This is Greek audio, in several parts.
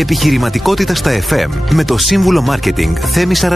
Επιχειρηματικότητα στα FM με το σύμβουλο Μάρκετινγκ Θέμη 41.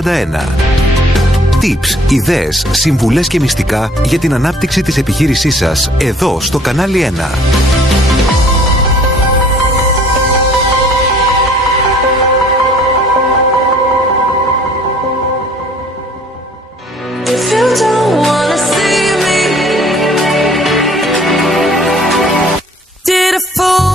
Tips, ιδέες, συμβουλές και μυστικά για την ανάπτυξη της επιχείρησής σας εδώ στο κανάλι 1.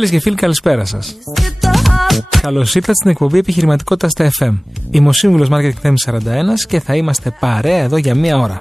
Φίλες και φίλοι, καλησπέρα σας. hit the hop. Καλώς ήρθατε στην εκπομπή Επιχειρηματικότητα στα FM. Είμαι ο σύμβουλος Marketing Theme 41 και θα είμαστε παρέα εδώ για μία ώρα.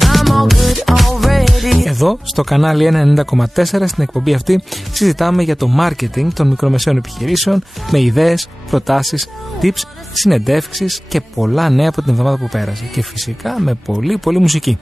I'm all good already. Εδώ, στο κανάλι 190,4 στην εκπομπή αυτή, συζητάμε για το marketing των μικρομεσαίων επιχειρήσεων με ιδέες, προτάσεις, tips, συνεντεύξεις και πολλά νέα από την εβδομάδα που πέρασε. Και φυσικά με πολύ πολύ μουσική.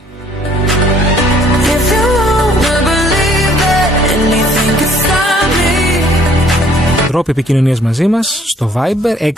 Τρόποι επικοινωνίας μαζί μας στο Viber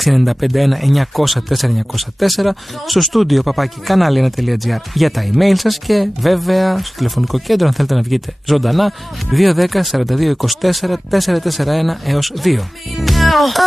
6951904 στο στούντιο παπάκι κανάλι1.gr για τα email σας και βέβαια στο τηλεφωνικό κέντρο, αν θέλετε να βγείτε ζωντανά, 210 42 24 441 έως 2. Now,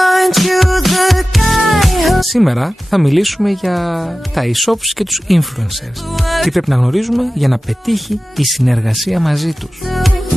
aren't you the guy who Σήμερα θα μιλήσουμε για τα e-shops και τους influencers. Τι πρέπει να γνωρίζουμε για να πετύχει η συνεργασία μαζί τους.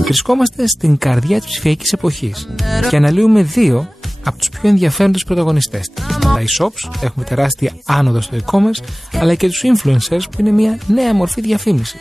Βρισκόμαστε στην καρδιά της ψηφιακής εποχής και αναλύουμε δύο από τους πιο ενδιαφέροντες πρωταγωνιστές της. Τα e-shops, έχουμε τεράστια άνοδο στο e-commerce, αλλά και τους influencers που είναι μια νέα μορφή διαφήμισης.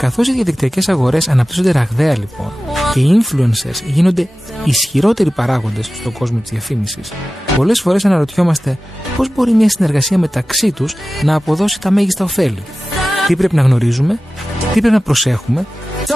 Καθώς οι διαδικτυακές αγορές αναπτύσσονται ραγδαία λοιπόν και οι influencers γίνονται ισχυρότεροι παράγοντες στον κόσμο της διαφήμισης, πολλές φορές αναρωτιόμαστε πώς μπορεί μια συνεργασία μεταξύ τους να αποδώσει τα μέγιστα ωφέλη. Τι πρέπει να γνωρίζουμε, τι πρέπει να προσέχουμε,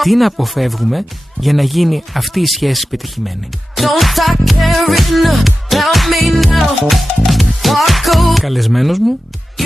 τι να αποφεύγουμε για να γίνει αυτή η σχέση πετυχημένη; don't stop caring about me now? Walk away. Καλεσμένος μου,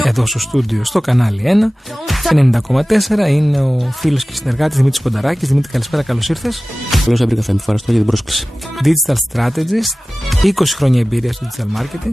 εδώ στο στούντιο, στο κανάλι 1, 90,4 είναι ο φίλος και συνεργάτης Δημήτρης Πονταράκης. Δημήτρη, καλησπέρα, καλώς ήρθες. Καλώ ήρθατε, θα ευχαριστώ για την πρόσκληση. Digital Strategist, 20 χρόνια εμπειρία στο digital marketing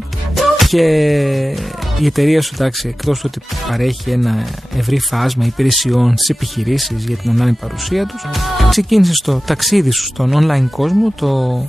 και η εταιρεία σου, εντάξει, εκτός του ότι παρέχει ένα ευρύ φάσμα υπηρεσιών στις επιχειρήσεις για την online παρουσία τους, ξεκίνησε το ταξίδι σου στον online κόσμο το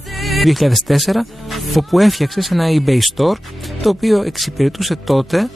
2004, όπου έφτιαξες ένα eBay store, το οποίο εξυπηρετούσε τότε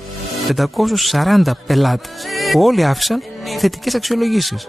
540 πελάτες, που όλοι άφησαν θετικές αξιολογήσεις.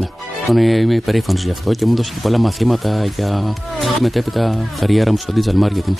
Ναι. Λοιπόν, ε, είμαι υπερήφανος γι' αυτό και μου έδωσε και πολλά μαθήματα για τη μετέπειτα καριέρα μου στο digital marketing.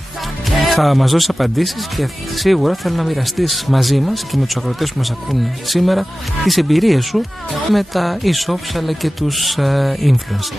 Θα μας δώσεις απαντήσεις και σίγουρα θέλω να μοιραστείς μαζί μας και με τους ακροτές που μας ακούν σήμερα τις εμπειρίες σου με τα e-shops αλλά και τους influencers.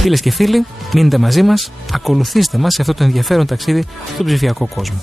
Φίλες και φίλοι, μείνετε μαζί μας, ακολουθήστε μας σε αυτό το ενδιαφέρον ταξίδι στον ψηφιακό κόσμο.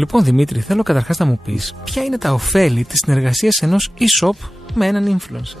Λοιπόν, Δημήτρη, θέλω καταρχάς να μου πεις ποια είναι τα ωφέλη της συνεργασίας ενός e-shop με έναν influencer;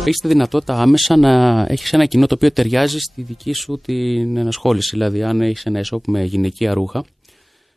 Έχεις τη δυνατότητα άμεσα να έχεις ένα κοινό το οποίο ταιριάζει στη δική σου την ενασχόληση. Δηλαδή, αν έχεις ένα e-shop με γυναικεία ρούχα,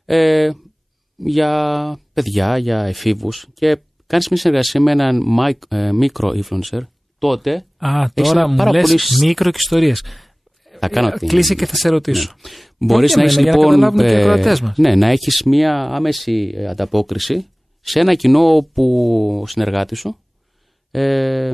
ε, για παιδιά, για εφήβους και κάνεις μια συνεργασία με έναν μικ- ε, μικρό influencer, τότε Α, έχεις τώρα ένα μου πάρα λες πολύ μικρο και ιστορίες. Θα κάνω την- Κλείσει και θα σε ρωτήσω. Μπορείς Για να μένα, έχεις για να λοιπόν. καταλάβουν και οι ε, ακροατές μας. ναι, να έχεις μία άμεση ε, ανταπόκριση σε ένα κοινό που ο συνεργάτης σου ε,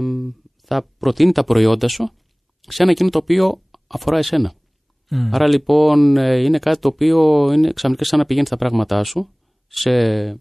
θα προτείνει τα προϊόντα σου σε ένα κοινό το οποίο αφορά εσένα. Μμ. Άρα λοιπόν ε, είναι κάτι το οποίο είναι ξαφνικά σαν να πηγαίνεις τα πράγματά σου σε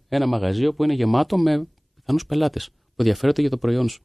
ένα μαγαζί που είναι γεμάτο με πιθανούς πελάτες που ενδιαφέρονται για το προϊόν σου.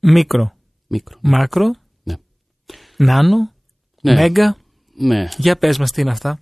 Μικρο, Μικρό. μάκρο, Ναι. νάνο, Ναι. μέγα. Ναι. Για πες μας τι είναι αυτά.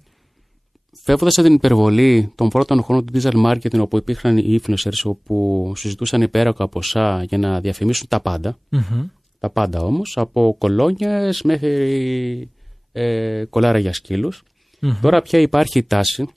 Φεύγοντας από την υπερβολή των πρώτων χρόνων του digital marketing, όπου υπήρχαν οι influencers, όπου συζητούσαν υπέροκα ποσά για να διαφημίσουν τα πάντα, Μμμ. τα πάντα όμως, από κολόνιες μέχρι ε, κολάρα για σκύλους. Μμμ. Τώρα πια υπάρχει η τάση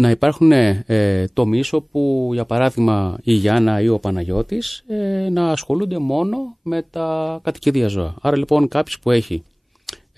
να υπάρχουν ε, τομείς όπου, για παράδειγμα, η Γιάννα ή ο Παναγιώτης ε, να ασχολούνται μόνο με τα κατοικίδια ζώα. Άρα λοιπόν κάποιος που έχει ε,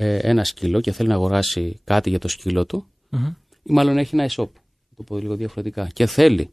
ένα σκύλο και θέλει να αγοράσει κάτι για το σκύλο του, Μμμ. ή μάλλον έχει ένα e-shop, να το πω λίγο διαφορετικά, και θέλει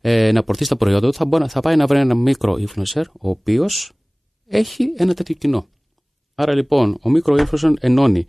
ε, να προωθήσει τα προϊόντα του, θα, μπορεί, να- θα πάει να βρει ένα μικρό influencer, ο οποίος έχει ένα τέτοιο κοινό. Άρα λοιπόν, ο μικρό influencer ενώνει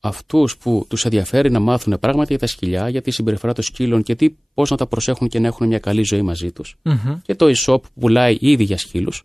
αυτούς που τους ενδιαφέρει να μάθουν πράγματα για τα σκυλιά, για τη συμπεριφορά των σκύλων και πώς να τα προσέχουν και να έχουν μια καλή ζωή μαζί τους. Μμμ. Και το e-shop που πουλάει ήδη για σκύλους,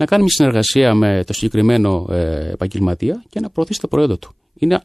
να κάνει μια συνεργασία με το συγκεκριμένο ε, επαγγελματία και να προωθήσει τα προϊόντα του. Είναι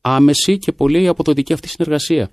άμεση και πολύ αποδοτική αυτή η συνεργασία.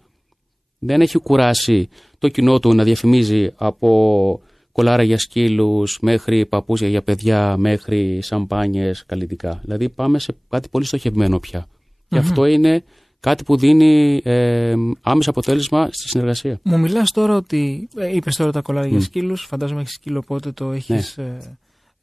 Δεν έχει κουράσει το κοινό του να διαφημίζει από κολάρα για σκύλους μέχρι παπούτσια για παιδιά μέχρι σαμπάνιες καλλιτικά. Δηλαδή πάμε σε κάτι πολύ στοχευμένο πια. Και αυτό είναι κάτι που δίνει ε, άμεσο αποτέλεσμα στη συνεργασία. Μου μιλάς τώρα ότι. Ε, Είπες τώρα τα κολλάρια για σκύλους. Φαντάζομαι έχεις σκύλο, οπότε το έχεις Ναι. ε,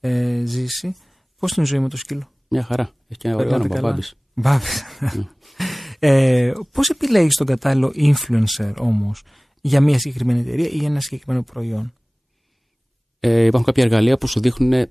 ε, ζήσει. Πώς είναι η ζωή με το σκύλο, Μια χαρά. Έχει και ένα Περνάτε όργανο καλά. μπαμπάμπης. Μπάβεις. ε, Πώς επιλέγεις τον κατάλληλο influencer όμως για μια συγκεκριμένη εταιρεία ή για ένα συγκεκριμένο προϊόν; Ε, υπάρχουν κάποια εργαλεία που σου δείχνουν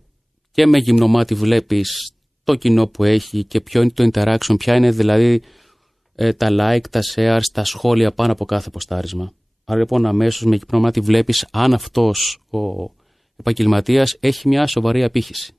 και με γυμνομάτι βλέπεις το κοινό που έχει και ποιο είναι το interaction, ποια είναι δηλαδή ε, τα like, τα shares, τα σχόλια πάνω από κάθε ποστάρισμα. Άρα λοιπόν αμέσως με γυμνομάτι βλέπεις αν αυτός ο επαγγελματίας έχει μια σοβαρή απήχηση.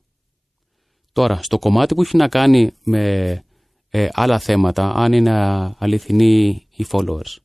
Τώρα, στο κομμάτι που έχει να κάνει με ε, άλλα θέματα, αν είναι αληθινοί οι followers,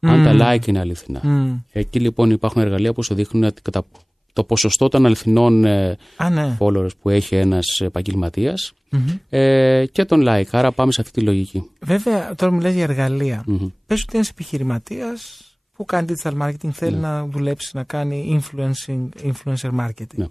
αν τα like είναι αληθινά, Μμ. Εκεί λοιπόν υπάρχουν εργαλεία που σου δείχνουν ότι κατά το ποσοστό των αληθινών ε, Α, ναι. followers που έχει ένας επαγγελματίας Μμμ. ε, και τον like. Άρα πάμε σε αυτή τη λογική. Βέβαια, τώρα μιλάς για εργαλεία. Μμμ. Πες ότι ένα επιχειρηματίας που κάνει digital marketing θέλει να δουλέψει, να κάνει influencing, influencer marketing. Ναι.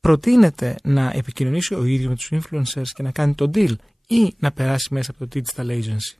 Προτείνεται να επικοινωνήσει ο ίδιος με τους influencers και να κάνει το deal ή να περάσει μέσα από το digital agency;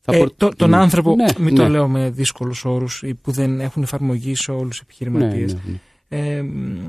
Θα Ε, προ- το- τον Μ, άνθρωπο, ναι, μην ναι. το λέω με δύσκολους όρους ή που δεν έχουν εφαρμογή σε όλους τους Ναι, επιχειρηματίες. ναι, ναι. Ε,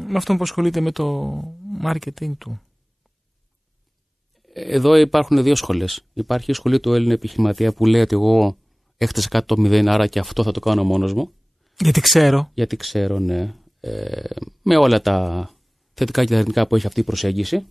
με αυτόν που ασχολείται με το marketing του. Εδώ υπάρχουν δύο σχολές. Υπάρχει η σχολή του Έλληνα επιχειρηματία που λέει ότι εγώ έχτισα κάτι το μηδέν, άρα και αυτό θα το κάνω μόνος μου. Γιατί ξέρω. Γιατί ξέρω, ναι, ε, με όλα τα θετικά και τα αρνητικά που έχει αυτή η προσέγγιση.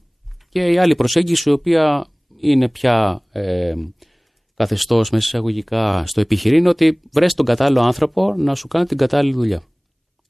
Και η άλλη προσέγγιση, η οποία είναι πια ε, καθεστώς μέσα εισαγωγικά στο επιχειρήν, είναι ότι βρες τον κατάλληλο άνθρωπο να σου κάνει την κατάλληλη δουλειά.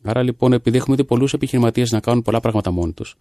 Άρα λοιπόν, επειδή έχουμε δει πολλούς επιχειρηματίες να κάνουν πολλά πράγματα μόνοι τους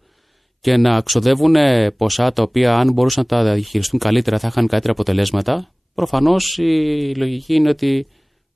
και να ξοδεύουν ε, ποσά τα οποία αν μπορούσαν να τα διαχειριστούν καλύτερα θα είχαν καλύτερα αποτελέσματα, προφανώς η λογική είναι ότι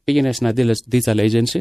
πήγαινε στην digital agency,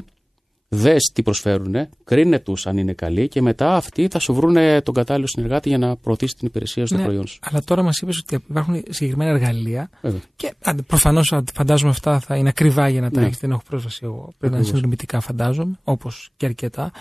δες τι προσφέρουν, κρίνε τους αν είναι καλοί και μετά αυτοί θα σου βρουν τον κατάλληλο συνεργάτη για να προωθήσει την υπηρεσία στο Ναι, προϊόν σου. Αλλά τώρα μας είπες ότι υπάρχουν συγκεκριμένα εργαλεία Βέβαια. Και προφανώς φαντάζομαι αυτά θα είναι ακριβά για να τα Ναι. έχεις. Δεν έχω πρόσβαση εγώ. Πρέπει να είναι Ακριβώς. συνδρομητικά, φαντάζομαι, όπως και αρκετά.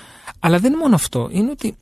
Αλλά δεν είναι μόνο αυτό. Είναι ότι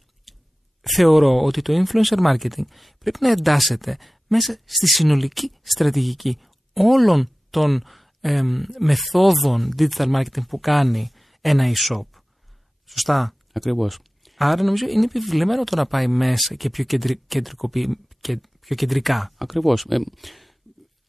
θεωρώ ότι το influencer marketing πρέπει να εντάσσεται μέσα στη συνολική στρατηγική όλων των εμ, μεθόδων digital marketing που κάνει ένα e-shop. Σωστά; Ακριβώς. Άρα νομίζω είναι επιβλημένο το να πάει μέσα και πιο, κεντρι, κεντρικοποιη- και πιο κεντρικά. Ακριβώς. Ε,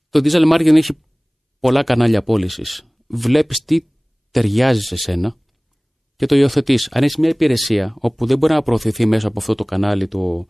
το digital marketing έχει πολλά κανάλια πώλησης. Βλέπεις τι ταιριάζει σε σένα και το υιοθετείς. Αν έχεις μια υπηρεσία όπου δεν μπορεί να προωθηθεί μέσα από αυτό το κανάλι του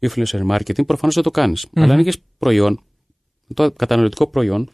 influencer marketing, προφανώς δεν το κάνεις. Αλλά αν έχεις προϊόν, το καταναλωτικό προϊόν,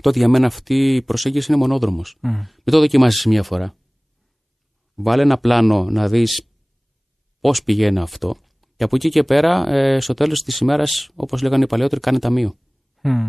τότε για μένα αυτή η προσέγγιση είναι μονόδρομος. Μμ. Μην το δοκιμάσεις μία φορά. Βάλε ένα πλάνο να δεις πώς πηγαίνει αυτό και από εκεί και πέρα ε, στο τέλος της ημέρας όπως λέγανε οι παλαιότεροι κάνε ταμείο. Μμ.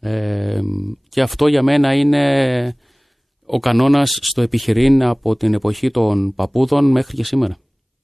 Ε, και αυτό για μένα είναι ο κανόνας στο επιχειρήν από την εποχή των παππούδων μέχρι και σήμερα.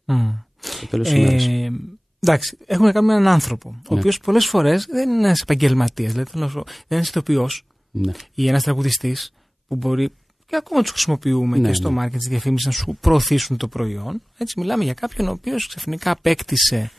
Μμ. Στο τέλος της ημέρας. Ε, εντάξει, έχουμε να κάνουμε με έναν άνθρωπο, ο Ναι. οποίος πολλές φορές δεν είναι ένας επαγγελματίας, δηλαδή θέλω να σου πω, δεν είναι ένα ηθοποιός Ναι. ή ένας τραγουδιστής που μπορεί. Και ακόμα τους χρησιμοποιούμε Ναι, και στο ναι. marketing της διαφήμισης να σου προωθήσουν το προϊόν. Έτσι, μιλάμε για κάποιον ο οποίος ξαφνικά απέκτησε,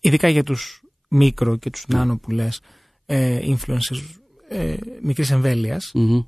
ειδικά για τους μικρο και τους Ναι. νάνο που λες, ε, influencers ε, μικρής εμβέλειας. Μμμ.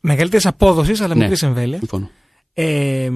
Μεγαλύτερης απόδοσης, αλλά Ναι. μικρής εμβέλειας. Συμφωνώ. Ε,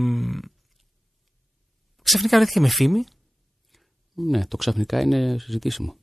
ξαφνικά βρέθηκε με φήμη. Ναι, το ξαφνικά είναι συζητήσιμο.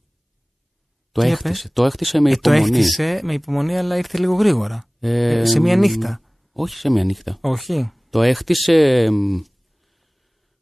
Το Για έχτισε. Το έχτισε με Ε, το υπομονή. έκτισε με υπομονή, αλλά ήρθε λίγο γρήγορα. Ε, Ε, σε μία νύχτα. Όχι σε μία νύχτα. Όχι. Το έχτισε, μ,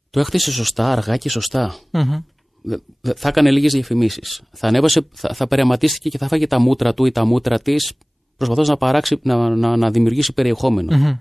το έχτισε σωστά, αργά και σωστά. Μμμ. Δε- δε- Θα έκανε λίγες διαφημίσεις. Θα ανέβασε, θα, θα περαματίστηκε και θα φάγε τα μούτρα του ή τα μούτρα της, προσπαθώντας να παράξει, να, να, να δημιουργήσει περιεχόμενο. Μμμ.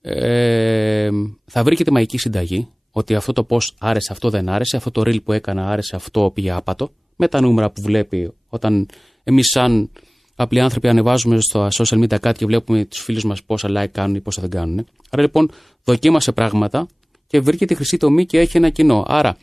ε, θα βρει και τη μαγική συνταγή ότι αυτό το post άρεσε, αυτό δεν άρεσε, αυτό το reel που έκανα άρεσε, αυτό πήγε άπατο, με τα νούμερα που βλέπει όταν εμείς σαν απλοί άνθρωποι ανεβάζουμε στο social media κάτι και βλέπουμε τους φίλους μας πόσα like κάνουν ή πόσα δεν κάνουν. Άρα λοιπόν δοκίμασε πράγματα και βρήκε τη χρυσή τομή και έχει ένα κοινό. Άρα,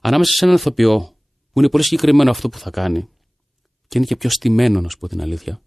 ανάμεσα σε έναν ηθοποιό που είναι πολύ συγκεκριμένο αυτό που θα κάνει και είναι και πιο στημένο, να σου πω την αλήθεια,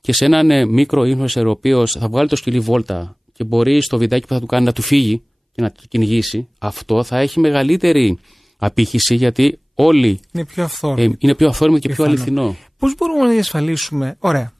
και σε έναν ε, μικρό influencer ο οποίος θα βγάλει το σκυλί βόλτα και μπορεί στο βιντεάκι που θα του κάνει να του φύγει και να του κυνηγήσει, αυτό θα έχει μεγαλύτερη απήχηση γιατί όλοι Είναι πιο ε, αυθόρμητο. είναι πιο αυθόρμητο και πιο Πιθανό. αληθινό. Πώς μπορούμε να διασφαλίσουμε. Ωραία.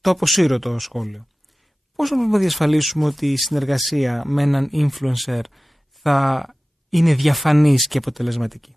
Το αποσύρω το σχόλιο. Πώς μπορούμε να διασφαλίσουμε ότι η συνεργασία με έναν influencer θα είναι διαφανής και αποτελεσματική;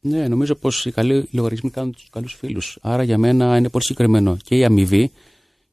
Ναι, νομίζω πως οι καλοί λογαριασμοί κάνουν τους καλούς φίλους. Άρα για μένα είναι πολύ συγκεκριμένο και η αμοιβή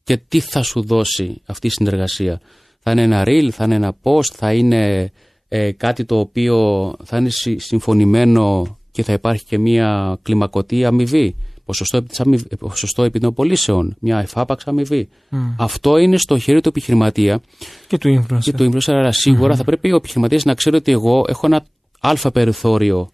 και τι θα σου δώσει αυτή η συνεργασία. Θα είναι ένα reel, θα είναι ένα post, θα είναι ε, κάτι το οποίο θα είναι συ- συμφωνημένο και θα υπάρχει και μια κλιμακωτή αμοιβή. Ποσοστό, επί της αμοιβ- ποσοστό επί των πωλήσεων, μια εφάπαξ αμοιβή. Αυτό είναι στο χέρι του επιχειρηματία Και του influencer. και το influencer, αλλά σίγουρα θα πρέπει ο επιχειρηματία να ξέρει ότι εγώ έχω ένα αλφα περιθώριο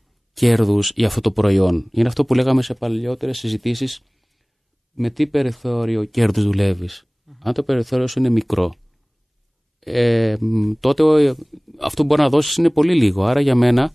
κέρδους για αυτό το προϊόν. Είναι αυτό που λέγαμε σε παλιότερες συζητήσεις. Με τι περιθώριο κέρδους δουλεύεις; Αν το περιθώριο σου είναι μικρό, ε, μ, τότε ο- αυτό που μπορεί να δώσεις είναι πολύ λίγο. Άρα για μένα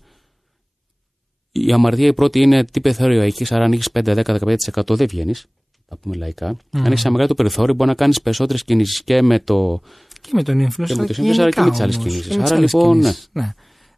η αμαρτία η πρώτη είναι τι περιθώριο έχεις. Άρα αν έχεις 5, 10, 15% δεν βγαίνεις. Τα πούμε λαϊκά. Αν έχεις ένα μεγάλο περιθώριο, μπορεί να κάνεις περισσότερες κινήσεις και με το Και με τον influencer. Και με το και influencer, αλλά και με τις γενικά άλλες όμως. κινήσεις. Και με τις Άρα, άλλες λοιπόν, κινήσεις. ναι.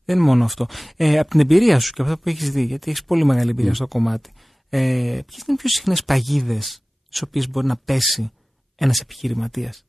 Δεν είναι μόνο αυτό. Ε, από την εμπειρία σου και από αυτά που έχεις δει, γιατί έχεις πολύ μεγάλη εμπειρία στο κομμάτι, ε, ποιες είναι οι πιο συχνές παγίδες στις οποίες μπορεί να πέσει ένας επιχειρηματίας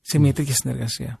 σε μια τέτοια συνεργασία;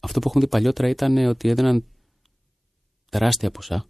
Αυτό που έχουμε δει παλιότερα ήταν ότι έδιναν τεράστια ποσά.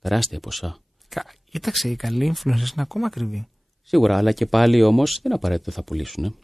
Τεράστια ποσά. Κα- Κοίταξε, οι καλοί influencers είναι ακόμα ακριβοί. Σίγουρα, αλλά και πάλι όμως δεν είναι απαραίτητο ότι θα πουλήσουν.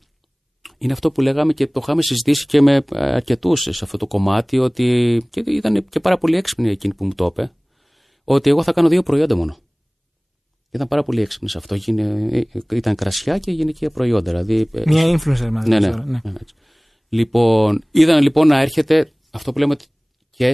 Είναι αυτό που λέγαμε και το είχαμε συζητήσει και με αρκετούς σε αυτό το κομμάτι, ότι και ήταν και πάρα πολύ έξυπνοι εκείνοι που μου το είπε, ότι εγώ θα κάνω δύο προϊόντα μόνο. Ήταν πάρα πολύ έξυπνοι σε αυτό. Γίνε- Ήταν κρασιά και γυναικεία προϊόντα. Δηλαδή, ε, Μια influencer μαζί Ναι, ναι. τώρα, ναι. ναι, έτσι. Λοιπόν, είδαν λοιπόν να έρχεται αυτό που λέμε ότι και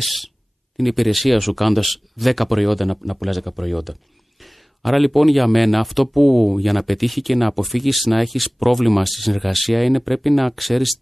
την υπηρεσία σου κάνοντας 10 προϊόντα να, να πουλάς 10 προϊόντα. Άρα λοιπόν για μένα αυτό που για να πετύχει και να αποφύγεις να έχεις πρόβλημα στη συνεργασία είναι πρέπει να ξέρεις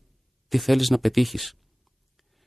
τι θέλεις να πετύχεις.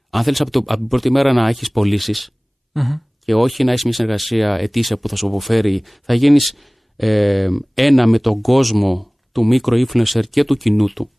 Αν θέλεις από, το, από την πρώτη μέρα να έχεις πωλήσεις Μμμ. και όχι να έχεις μια συνεργασία ετήσια που θα σου αποφέρει, θα γίνεις ε, ένα με τον κόσμο του micro influencer και του κοινού του,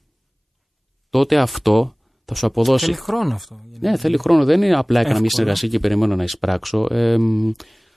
τότε αυτό θα σου αποδώσει. Θέλει χρόνο αυτό. Ναι, θέλει χρόνο. Δεν είναι απλά έκανα μια Εύκολο. συνεργασία και περιμένω να εισπράξω. Ε, μ,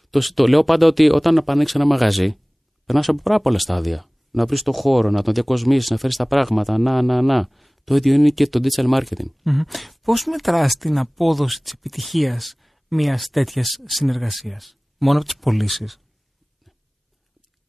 το, το λέω πάντα ότι όταν ανοίξει ένα μαγαζί, περνάς από πάρα πολλά στάδια. Να βρεις το χώρο, να τον διακοσμήσεις, να φέρεις τα πράγματα. Να, να, να. Το ίδιο είναι και το digital marketing. Μμμ. Πώς μετράς την απόδοση της επιτυχίας μιας τέτοιας συνεργασίας; Μόνο από τις πωλήσεις;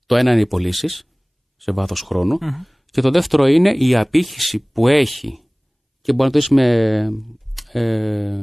Το ένα είναι οι πωλήσεις σε βάθος χρόνου. Και το δεύτερο είναι η απήχηση που έχει και μπορεί να το είσαι με, ε,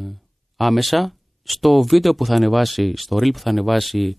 άμεσα στο βίντεο που θα ανεβάσει, στο reel που θα ανεβάσει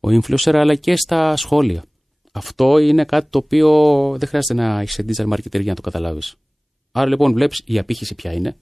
ο influencer αλλά και στα σχόλια. Αυτό είναι κάτι το οποίο δεν χρειάζεται να είσαι digital marketer για να το καταλάβεις. Άρα λοιπόν βλέπεις η απήχηση ποια είναι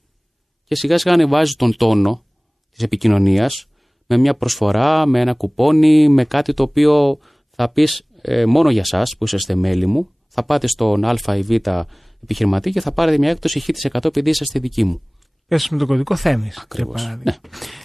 και σιγά σιγά ανεβάζει τον τόνο της επικοινωνίας με μια προσφορά, με ένα κουπόνι, με κάτι το οποίο θα πεις ε, μόνο για σας που είσαστε μέλη μου, θα πάτε στον α ή β επιχειρηματή και θα πάρετε μια έκπτωση χ% επειδή είσαστε δικοί μου. Πες με τον κωδικό Θέμης. για Ακριβώς. παράδειγμα. Ναι.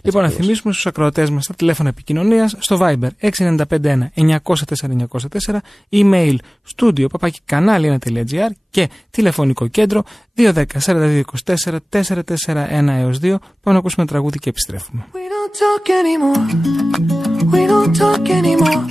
Λοιπόν, να ακριβώς. θυμίσουμε στους ακροατές μας τα τηλέφωνα επικοινωνίας στο Viber 6951 904 email studio παπάκι κανάλι1.gr και τηλεφωνικό κέντρο 210 4224 441 έως 2. Πάμε να ακούσουμε τραγούδι και επιστρέφουμε. We don't talk anymore. We don't talk anymore.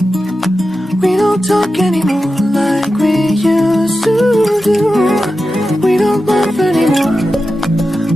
We don't talk anymore like we used to do. Don't laugh anymore.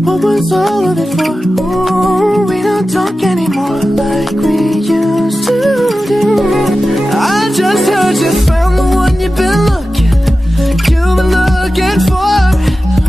What was all of it for? Ooh, we don't talk anymore like we used to do. I just heard you found the one you've been looking. You've been looking for.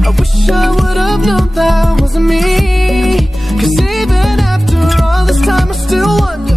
I wish I would have known that wasn't me. Cause even after all this time, I still wonder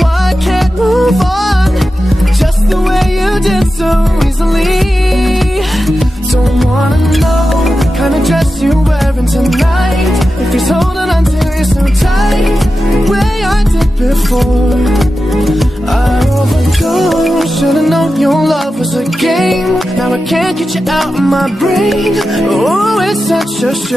why I can't move on. Just the way you did so easily. kind of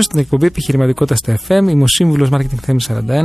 στην εκπομπή Επιχειρηματικότητας στα FM, είμαι ο σύμβουλος Marketing Theme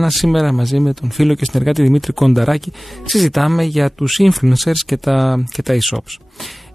41. Σήμερα μαζί με τον φίλο και συνεργάτη Δημήτρη Κονταράκη συζητάμε για τους influencers και τα, και τα e-shops.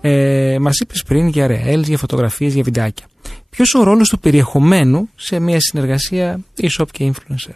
Ε, Μας είπες πριν για reels, για φωτογραφίες, για βιντεάκια. Ποιος ο ρόλος του περιεχομένου σε μια συνεργασία e-shop και influencer;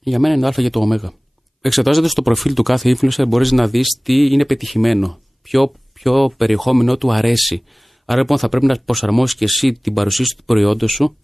Για μένα είναι το α για το ω. Εξετάζοντας το προφίλ του κάθε influencer, μπορείς να δεις τι είναι πετυχημένο. Ποιο, ποιο περιεχόμενο του αρέσει. Άρα λοιπόν θα πρέπει να προσαρμόσεις και εσύ την παρουσίαση του προϊόντος σου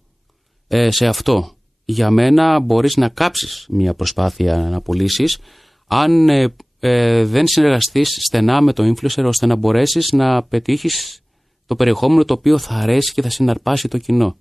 ε, σε αυτό. Για μένα μπορείς να κάψεις μια προσπάθεια να πουλήσεις αν ε, ε, δεν συνεργαστείς στενά με το influencer ώστε να μπορέσεις να πετύχεις το περιεχόμενο το οποίο θα αρέσει και θα συναρπάσει το κοινό.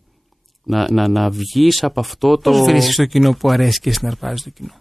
Να, να, να βγεις από αυτό το. Πώς βρίσκεις το κοινό που αρέσει και συναρπάζει το κοινό;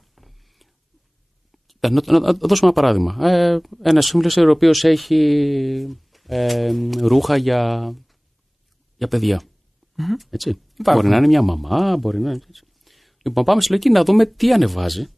Να, να, να δώσουμε ένα παράδειγμα. Ε, ένας influencer ο οποίος έχει ε, ρούχα για, για παιδια Έτσι. Μπορεί να είναι μια μαμά, μπορεί να είναι έτσι. Λοιπόν, πάμε στη λογική να δούμε τι ανεβάζει,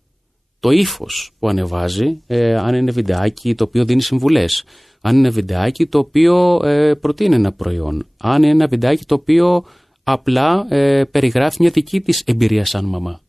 το ύφος που ανεβάζει, ε, αν είναι βιντεάκι το οποίο δίνει συμβουλές, αν είναι βιντεάκι το οποίο ε, προτείνει ένα προϊόν, αν είναι ένα βιντεάκι το οποίο απλά ε, περιγράφει μια δική της εμπειρία σαν μαμά.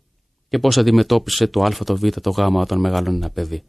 Και πώς αντιμετώπισε το α, το β, το γ όταν μεγάλωνε ένα παιδί.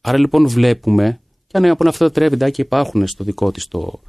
Άρα λοιπόν βλέπουμε, και αν από αυτά τα τρία βιντεάκια υπάρχουν στο δικό της το,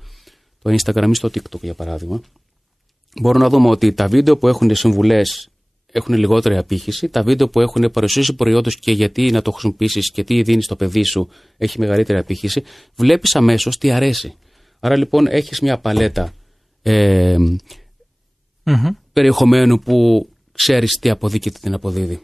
το Instagram ή στο TikTok για παράδειγμα, μπορούμε να δούμε ότι τα βίντεο που έχουν συμβουλές έχουν λιγότερη απήχηση, τα βίντεο που έχουν παρουσίαση προϊόντος και γιατί να το χρησιμοποιήσεις και τι δίνεις στο παιδί σου έχει μεγαλύτερη απήχηση, βλέπεις αμέσως τι αρέσει. Άρα λοιπόν έχεις μια παλέτα ε, περιεχομένου που ξέρεις τι αποδίδει και τι την αποδίδει.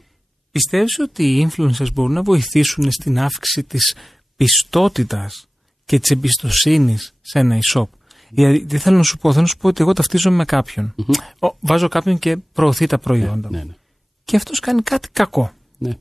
Πιστεύεις ότι οι influencers μπορούν να βοηθήσουν στην αύξηση της πιστότητας και της εμπιστοσύνης σε ένα e-shop; Δηλαδή, τι θέλω να σου πω, θέλω να σου πω ότι εγώ ταυτίζομαι με κάποιον. Ο, βάζω κάποιον και προωθεί τα προϊόντα. Ναι, ναι. Και αυτός κάνει κάτι κακό. Ναι.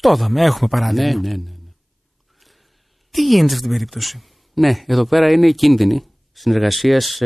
Το είδαμε, έχουμε παράδειγμα. Ναι, ναι, ναι, ναι. Τι γίνεται σε αυτήν την περίπτωση; Ναι, εδώ πέρα είναι οι κίνδυνοι συνεργασίας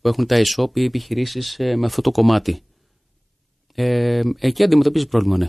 που έχουν τα e-shop ή επιχειρήσεις με αυτό το κομμάτι. Ε, εκεί αντιμετωπίζει πρόβλημα, ναι.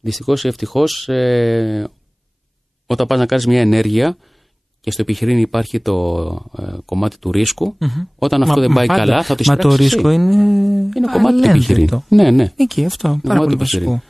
Δυστυχώς ή ευτυχώς, ε, όταν πας να κάνεις μια ενέργεια και στο επιχειρήν υπάρχει το ε, κομμάτι του ρισκου όταν αυτό Μα- δεν μα πάει πάντα. καλά, θα το Μα το εισπράξεις ρίσκο εσύ. είναι. Είναι κομμάτι του επιχειρήν. αλληλένδετο. Ναι, ναι. Εκεί, αυτό. Πάρα κομμάτι πολύ του επιχειρήν. βασικό.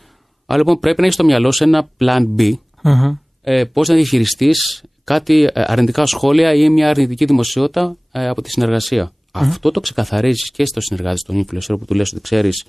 Άρα λοιπόν πρέπει να έχεις στο μυαλό σου ένα plan B, Μμμ. ε, πώς να διαχειριστείς κάτι ε, αρνητικά σχόλια ή μια αρνητική δημοσιότητα ε, από τη συνεργασία. Αυτό το ξεκαθαρίζεις και στο συνεργάτη, στον influencer, που του λες ότι ξέρεις,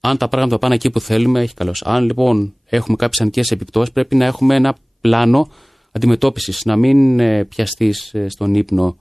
αν τα πράγματα πάνε εκεί που θέλουμε, έχει καλώ. Αν λοιπόν έχουμε κάποιες αρνητικές επιπτώσεις, πρέπει να έχουμε ένα πλάνο αντιμετώπισης. Να μην ε, πιαστείς στον ύπνο,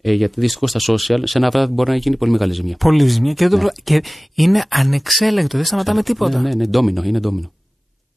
ε, γιατί δυστυχώς στα social σε ένα βράδυ μπορεί να γίνει πολύ μεγάλη ζημιά. Πολύ ζημιά. Και, δεν το... και είναι ανεξέλεγκτο, δεν σταματάμε τίποτα. Ναι, ναι, ναι, ντόμινο, είναι ντόμινο.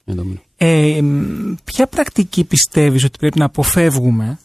Είναι ντόμινο. Ε, μ, ποια πρακτική πιστεύεις ότι πρέπει να αποφεύγουμε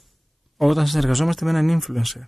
όταν συνεργαζόμαστε με έναν influencer;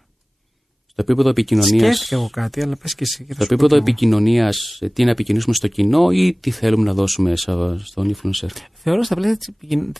Στο επίπεδο επικοινωνία. Σκέφτηκα εγώ κάτι, αλλά πες και εσύ. και θα Στο σου πω επίπεδο κι εγώ. επικοινωνίας, τι να επικοινωνήσουμε στο κοινό ή τι θέλουμε να δώσουμε σα- στον influencer; Θεωρώ στα πλαίσια της, επικοιν-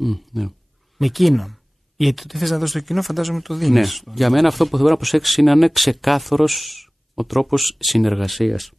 της συνεργασίας Μμ, ναι. με εκείνον. Γιατί το τι θες να δώσεις στο κοινό φαντάζομαι το δίνεις. ναι. στο- Για μένα αυτό που θέλω να προσέξεις είναι να είναι ξεκάθαρος ο τρόπος συνεργασίας.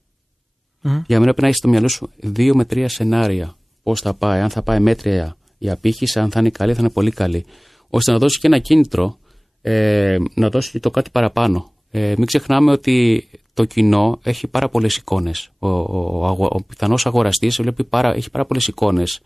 Μμ. Για μένα πρέπει να έχεις στο μυαλό σου δύο με τρία σενάρια. Πώς θα πάει, αν θα πάει μέτρια η απήχηση, αν θα είναι καλή, θα είναι πολύ καλή. ώστε να δώσεις και ένα κίνητρο ε, να δώσεις και το κάτι παραπάνω. Ε, μην ξεχνάμε ότι το κοινό έχει πάρα πολλές εικόνες. Ο, ο, ο, αγο- ο πιθανός αγοραστής έχει πάρα πολλές εικόνες.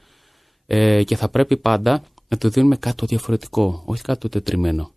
Ε, και θα πρέπει πάντα να του δίνουμε κάτι το διαφορετικό, όχι κάτι το τετριμένο.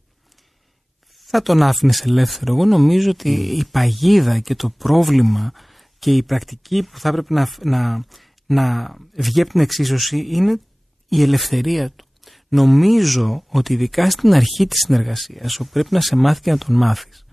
θα τον άφηνες ελεύθερο. Εγώ νομίζω ότι η παγίδα και το πρόβλημα και η πρακτική που θα έπρεπε να, να, να βγει από την εξίσωση είναι η ελευθερία του. Νομίζω ότι ειδικά στην αρχή της συνεργασίας όπου πρέπει να σε μάθει και να τον μάθεις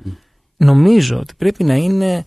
νομίζω ότι πρέπει να είναι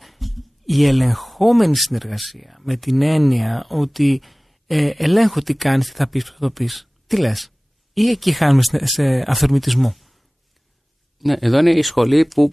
η ελεγχόμενη συνεργασία με την έννοια ότι ε, ελέγχω τι κάνεις, τι θα πεις, τι θα το πεις. Τι λες. Ή εκεί χάνουμε σε, σε αυθορμητισμό. Ναι, εδώ είναι η σχολή που,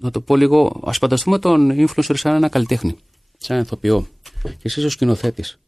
να το πω λίγο, ας φανταστούμε τον influencer σαν ένα καλλιτέχνη, σαν ηθοποιό. Και εσύ ω σκηνοθέτης.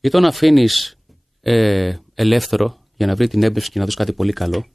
Ή τον αφήνεις ε, ελεύθερο για να βρει την έμπνευση και να δώσει κάτι πολύ καλό,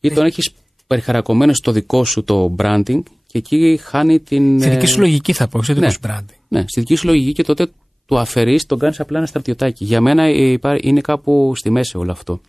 ή τον έχεις περιχαρακωμένο στο δικό σου το branding και εκεί χάνει την. Στη ε, δική σου λογική θα πω, σε δικό ναι. σου branding. Ναι, στη δική σου λογική και τότε του αφαιρείς, τον κάνεις απλά ένα στρατιωτάκι. Για μένα ε, υπά- είναι κάπου στη μέση όλο αυτό.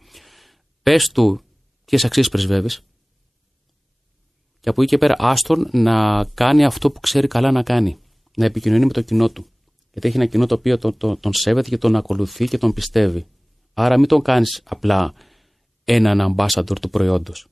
Πες του ποιες αξίες πρεσβεύεις. Και από εκεί και πέρα, άστον να κάνει αυτό που ξέρει καλά να κάνει. Να επικοινωνεί με το κοινό του. Γιατί έχει ένα κοινό το οποίο τον, τον, τον σέβεται και τον ακολουθεί και τον πιστεύει. Άρα μην τον κάνεις απλά έναν ambassador του προϊόντος.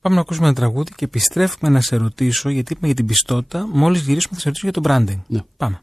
Πάμε να ακούσουμε ένα τραγούδι και επιστρέφουμε να σε ρωτήσω, γιατί είπαμε για την πιστότητα, μόλις γυρίσουμε θα σε ρωτήσω για το branding. Ναι. Πάμε.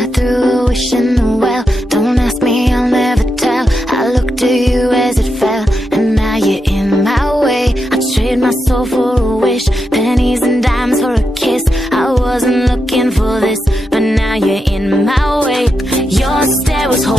I threw a wish in the well. Don't ask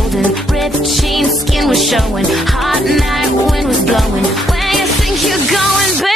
was ripped jeans, skin was showing. Hot night, wind was blowing. Where you think you're going, baby?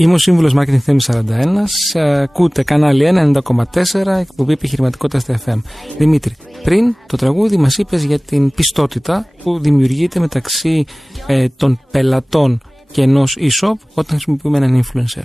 Είμαι ο σύμβουλος Marketing Θέμης 41. Ε, Ακούτε κανάλι 1 90,4 εκπομπή επιχειρηματικότητα στα FM. Δημήτρη, πριν το τραγούδι μας είπες για την πιστότητα που δημιουργείται μεταξύ ε, των πελατών και ενός e-shop όταν χρησιμοποιούμε έναν influencer.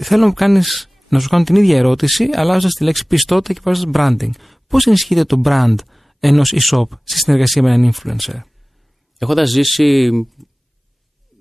Θέλω να, μου κάνεις, να σου κάνω την ίδια ερώτηση, αλλάζοντας τη λέξη πιστότητα και βάζοντα branding. Πώς ενισχύεται το brand ενός e-shop στη συνεργασία με έναν influencer; Έχοντας ζήσει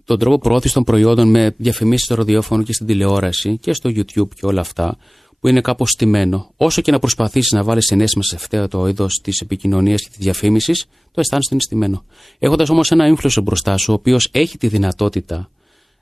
τον τρόπο προώθησης των προϊόντων με διαφημίσεις στο ραδιόφωνο και στην τηλεόραση και στο YouTube και όλα αυτά, που είναι κάπως στημένο, όσο και να προσπαθήσεις να βάλεις συνέστημα σε αυτό το είδος της επικοινωνίας και της διαφήμισης, το αισθάνεσαι ότι είναι στημένο. Έχοντας όμως ένα influencer μπροστά σου, ο οποίος έχει τη δυνατότητα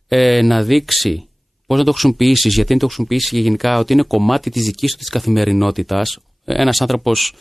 ε, να δείξει πώς να το χρησιμοποιήσεις, γιατί να το χρησιμοποιήσεις και γενικά ότι είναι κομμάτι της δικής σου της καθημερινότητας, ένας άνθρωπος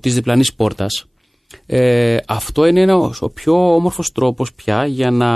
της διπλανής πόρτας, ε, αυτό είναι ένα, ο πιο όμορφος τρόπος πια για να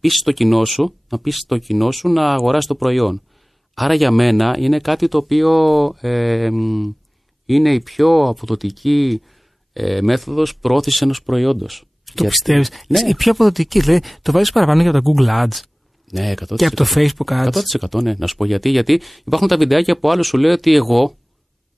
πείσει το κοινό σου, να πείσει το κοινό σου να αγοράσει το προϊόν. Άρα για μένα είναι κάτι το οποίο ε, μ, είναι η πιο αποδοτική ε, μέθοδος προώθησης ενός προϊόντος. Το Γιατί- πιστεύεις; Ναι, Η πιο αποδοτική, δηλαδή το βάζεις παραπάνω και από τα Google Ads ναι, 100%. και από το Facebook Ads. 100% ναι, να σου πω γιατί. Γιατί υπάρχουν τα βιντεάκια που άλλο σου λέει ότι εγώ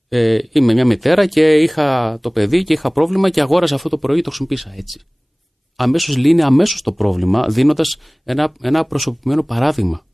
ε, είμαι μια μητέρα και είχα το παιδί και είχα πρόβλημα και αγόρασα αυτό το πρωί και το χρησιμοποίησα έτσι. Αμέσως λύνει αμέσως το πρόβλημα, δίνοντας ένα, ένα προσωπημένο παράδειγμα.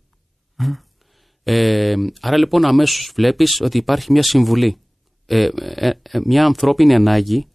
Ε, άρα λοιπόν αμέσως βλέπεις ότι υπάρχει μια συμβουλή. Ε, ε, ε, μια ανθρώπινη ανάγκη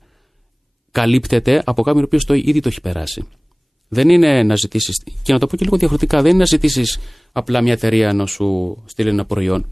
καλύπτεται από κάποιον ο οποίος το, ήδη το έχει περάσει. Δεν είναι να ζητήσεις. Και να το πω και λίγο διαφορετικά, δεν είναι να ζητήσεις απλά μια εταιρεία να σου στείλει ένα προϊόν.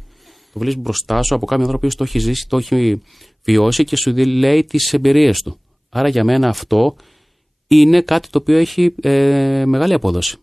Το βλέπεις μπροστά σου από κάποιον άνθρωπο που το έχει ζήσει, το έχει βιώσει και σου λέει τις εμπειρίες του. Άρα για μένα αυτό είναι κάτι το οποίο έχει ε, μεγάλη απόδοση.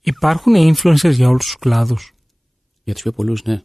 Υπάρχουν influencers για όλους τους κλάδους; Για τους πιο πολλούς, ναι.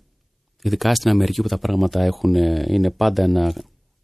Ειδικά στην Αμερική που τα πράγματα έχουν, ε, είναι πάντα ένα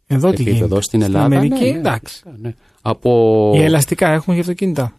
Εδώ τι επίπεδο. γίνεται. Στην Ελλάδα. Αμερική, ναι, ναι, εντάξει. ναι. Από... Οι ελαστικά έχουμε για αυτοκίνητα.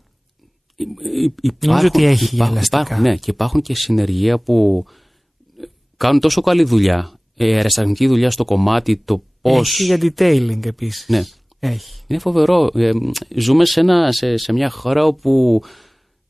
Υ- Νομίζω ότι έχει υπάρχουν, ελαστικά. υπάρχουν, ναι, και υπάρχουν και συνεργεία που κάνουν τόσο καλή δουλειά, ε, αερασταγνική δουλειά στο κομμάτι, το πώ. Έχει για detailing επίσης. Ναι. Έχει. Είναι φοβερό. Ε, ζούμε σε, ένα, σε, σε μια χώρα όπου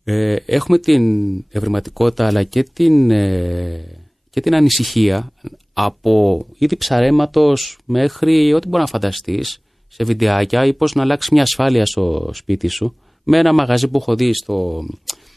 ε, έχουμε την ευρηματικότητα αλλά και την, ε, και την ανησυχία από είδη ψαρέματος μέχρι ό,τι μπορεί να φανταστείς σε βιντεάκια ή πώς να αλλάξεις μια ασφάλεια στο σπίτι σου με ένα μαγαζί που έχω δει στο, ε,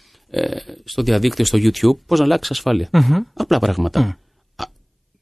στο διαδίκτυο, στο YouTube, πώς να αλλάξει ασφάλεια. Απλά πράγματα. Α,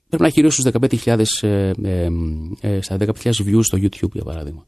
Πρέπει να έχει γύρω στους 15.000, ε, ε, ε, στα 15.000 views στο YouTube για παράδειγμα.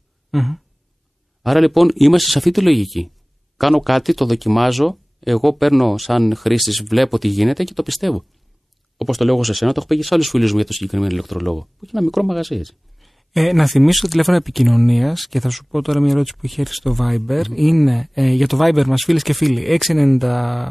Άρα λοιπόν είμαστε σε αυτή τη λογική. Κάνω κάτι, το δοκιμάζω, εγώ παίρνω σαν χρήστης, βλέπω τι γίνεται και το πιστεύω. Όπως το λέω εγώ σε σένα, το έχω πει και σε άλλους φίλους μου για το συγκεκριμένο ηλεκτρολόγο. Που έχει ένα μικρό μαγαζί έτσι. Ε, να θυμίσω το τηλέφωνο επικοινωνίας και θα σου πω τώρα μια ερώτηση που έχει έρθει στο Viber. Είναι ε, για το Viber μας, φίλες και φίλοι, 695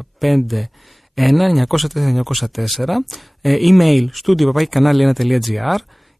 1 904 904 ε, email studio κανάλι 1.gr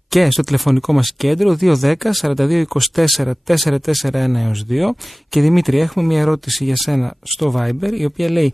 και στο τηλεφωνικό μας κέντρο 210 42 24 441 έως 2 και Δημήτρη έχουμε μια ερώτηση για σένα στο Viber η οποία λέει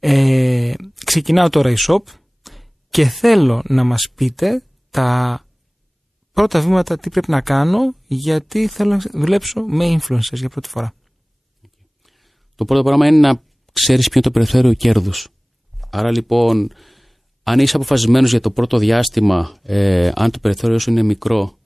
ε, ξεκινάω τώρα η shop και θέλω να μας πείτε τα πρώτα βήματα τι πρέπει να κάνω γιατί θέλω να δουλέψω με influencers για πρώτη φορά. Το πρώτο πράγμα είναι να ξέρεις ποιο είναι το περιθώριο κέρδους. Άρα λοιπόν, αν είσαι αποφασισμένος για το πρώτο διάστημα, ε, αν το περιθώριο σου είναι μικρό,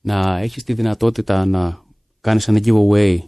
να έχεις τη δυνατότητα να κάνεις ένα giveaway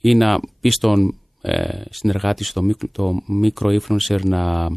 ή να πεις στον ε, συνεργάτη σου, το, μικρο, το micro influencer, να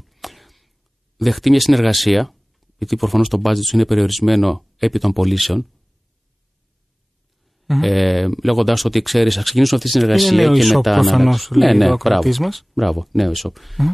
δεχτεί μια συνεργασία, γιατί προφανώς το budget σου είναι περιορισμένο επί των πωλήσεων, Mm-hmm. Ε, Λέγοντα ότι ξέρεις, θα ξεκινήσουμε αυτή τη συνεργασία είναι και μετά. Προφανώς, να... Ναι, ναι, ο μπράβο. μας. Μπράβο, νέο e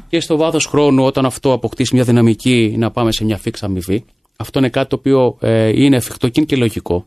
Και στο βάθος χρόνου, όταν αυτό αποκτήσει μια δυναμική, να πάμε σε μια φίξα αμοιβή. Αυτό είναι κάτι το οποίο ε, είναι εφικτό και είναι και λογικό.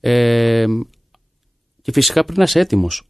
Ε, και φυσικά πρέπει να είσαι έτοιμος.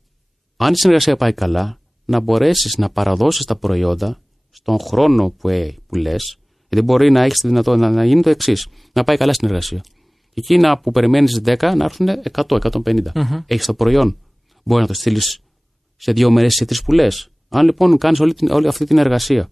Αν η συνεργασία πάει καλά, να μπορέσεις να παραδώσεις τα προϊόντα στον χρόνο που, ε, που λες, γιατί μπορεί να έχεις τη δυνατότητα να, να γίνει το εξής: να πάει καλά στην εργασία. Εκείνα που περιμένεις 10 να έρθουν 100-150. Mm-hmm. Έχεις το προϊόν. Μπορεί να το στείλεις σε δύο μέρες σε τρεις που λες. Αν λοιπόν κάνεις όλη, όλη αυτή την εργασία,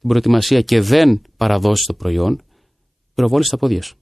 την προετοιμασία και δεν παραδώσεις το προϊόν, πυροβόλεις τα πόδια σου.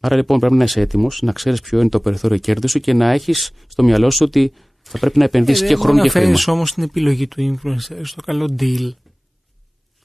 Άρα λοιπόν πρέπει να είσαι έτοιμος, να ξέρεις ποιο είναι το περιθώριο κέρδους σου και να έχεις στο μυαλό σου ότι θα πρέπει να επενδύσεις ε, και χρόνο και χρήμα. Δεν όμως την επιλογή του influencer στο καλό deal.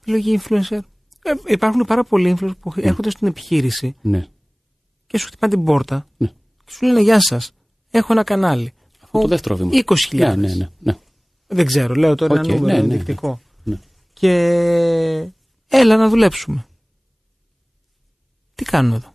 Επιλογή influencer. Ε, υπάρχουν πάρα πολλοί influencers που ναι. έρχονται στην επιχείρηση ναι και σου χτυπάνε την πόρτα ναι. και σου λένε Γεια σας, έχω ένα κανάλι. Αυτό το δεύτερο βήμα. 20.000. Ναι, ναι, ναι, ναι. Δεν ξέρω, λέω τώρα okay, ένα νούμερο ναι, ναι, ενδεικτικό. Ναι. Και έλα να δουλέψουμε. Τι κάνουμε εδώ;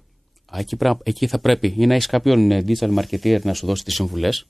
Εκεί, εκεί θα πρέπει ή να έχεις κάποιον ε, digital marketer να σου δώσει τις συμβουλές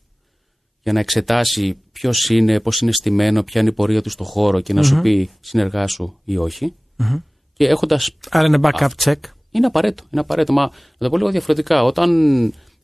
για να εξετάσει ποιος είναι, πώς είναι στημένο, ποια είναι η πορεία του στο χώρο και να mm-hmm. σου πει συνεργάσου ή όχι. Mm-hmm. Και έχοντας... Άρα είναι backup check. Είναι απαραίτητο. Είναι απαραίτητο. Μα να το πω λίγο διαφορετικά. Όταν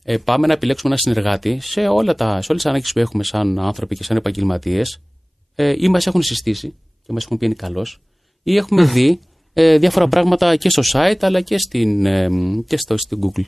ε, πάμε να επιλέξουμε ένα συνεργάτη, σε, όλα τα, σε όλες τις ανάγκες που έχουμε σαν άνθρωποι και σαν επαγγελματίες, ε, ή μας έχουν συστήσει και μας έχουν πει είναι καλός, ή έχουμε δει ε, διάφορα πράγματα και στο site αλλά και, στην, ε, και στο, στην Google.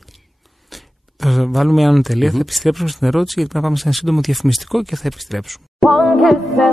Θα βάλουμε μια τελεία, mm-hmm. θα επιστρέψουμε στην ερώτηση γιατί πρέπει να πάμε σε ένα σύντομο διαφημιστικό και θα επιστρέψουμε.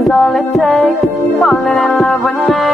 is all it takes. Falling in love with me.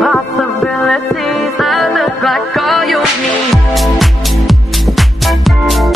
Possibilities, I look like all you need.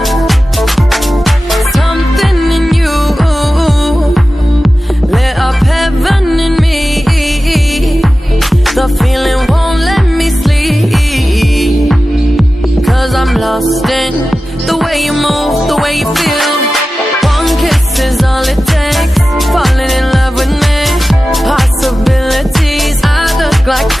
Black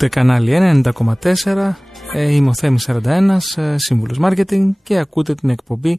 Ακούτε κανάλι 90,4. Ε, είμαι ο Θέμης 41, ε, σύμβουλος marketing και ακούτε την εκπομπή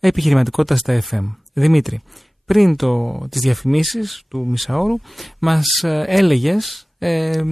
επιχειρηματικότητα στα FM. Δημήτρη, πριν το, τις διαφημίσεις του Μισάωρου μας ε, έλεγες ε,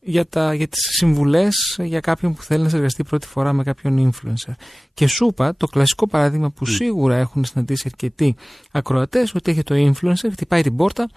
για, τα, για τις συμβουλές για κάποιον που θέλει να συνεργαστεί πρώτη φορά με κάποιον influencer. Και σου είπα το κλασικό παράδειγμα που σίγουρα έχουν συναντήσει αρκετοί ακροατές ότι έχει το influencer, χτυπάει την πόρτα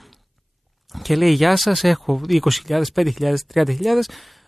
και λέει γεια σας έχω 20.000, 5.000, 30.000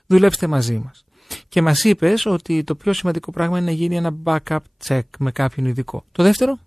δουλέψτε μαζί μας. Και μας είπες ότι το πιο σημαντικό πράγμα είναι να γίνει ένα backup check με κάποιον ειδικό. Το δεύτερο,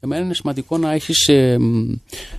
Εμένα είναι σημαντικό να έχεις, ε, μ,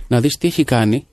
να δεις τι έχει κάνει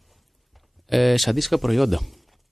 ε, σε αντίστοιχα προϊόντα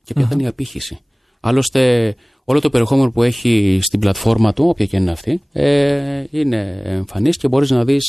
και ποια θα είναι η απήχηση. Άλλωστε, όλο το περιεχόμενο που έχει στην πλατφόρμα του, όποια και είναι αυτή, ε, είναι εμφανής και μπορείς να δεις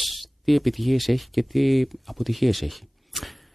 τι επιτυχίες έχει και τι αποτυχίες έχει.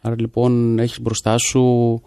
Άρα λοιπόν έχεις μπροστά σου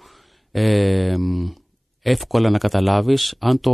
ε, μ, εύκολα να καταλάβεις αν, το,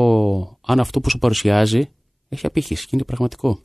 αν αυτό που σου παρουσιάζει έχει απήχηση και είναι πραγματικό.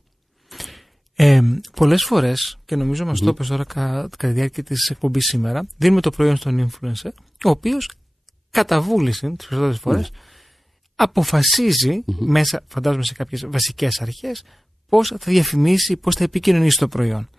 Ε, Πολλές φορές, και νομίζω μας το είπες τώρα κα- κατά τη διάρκεια της εκπομπής σήμερα, δίνουμε το προϊόν στον influencer, ο οποίος κατά βούληση τις περισσότερες φορές αποφασίζει μέσα, φαντάζομαι σε κάποιες βασικές αρχές, πώς θα διαφημίσει, πώς θα επικοινωνήσει το προϊόν.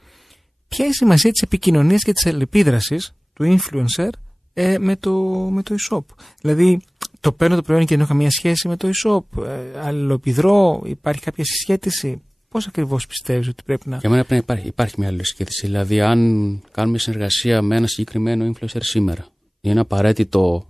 Ποια είναι η σημασία της επικοινωνίας και της αλληλεπίδρασης του influencer ε, με, το, με το e-shop; Δηλαδή, το παίρνω το προϊόν και δεν έχω καμία σχέση με το e-shop. Ε, αλληλοπιδρώ, υπάρχει κάποια συσχέτιση; Πώς ακριβώς πιστεύεις ότι πρέπει να. Για μένα πρέπει να υπάρχει, υπάρχει μια άλλη σχέση. Δηλαδή, αν κάνουμε συνεργασία με ένα συγκεκριμένο influencer σήμερα, είναι απαραίτητο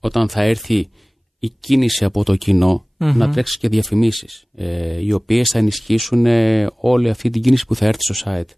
όταν θα έρθει η κίνηση από το κοινο να τρέξει και διαφημίσεις, ε, οι οποίες θα ενισχύσουν ε, όλη αυτή την κίνηση που θα έρθει στο site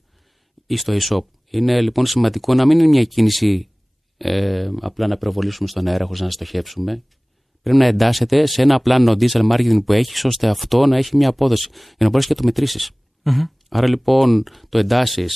ή στο e-shop. Είναι λοιπόν σημαντικό να μην είναι μια κίνηση ε, απλά να προβολήσουμε στον αέρα χωρίς να στοχεύσουμε. Πρέπει να εντάσσεται σε ένα πλάνο digital marketing που έχεις, ώστε αυτό να έχει μια απόδοση για να μπορέσει και να το μετρήσεις. Άρα λοιπόν το εντάσσει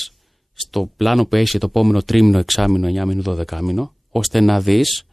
στο πλάνο που έχεις το επόμενο τρίμηνο, εξάμηνο, εννιάμηνο, δωδεκάμηνο, ώστε να δεις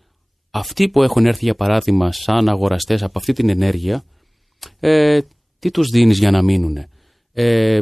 αυτοί που έχουν έρθει για παράδειγμα σαν αγοραστές από αυτή την ενέργεια, ε, τι τους δίνεις για να μείνουν. Ε,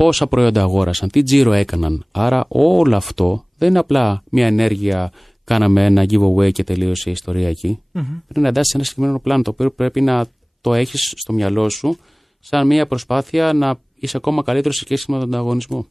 πόσα προϊόντα αγόρασαν, τι τζίρο έκαναν. Άρα όλο αυτό δεν είναι απλά μια ενέργεια, κάναμε ένα giveaway και τελείωσε η ιστορία εκεί. Πρέπει να εντάσσει ένα συγκεκριμένο πλάνο το οποίο πρέπει να το έχεις στο μυαλό σου σαν μια προσπάθεια να είσαι ακόμα καλύτερος σε σχέση με τον ανταγωνισμό.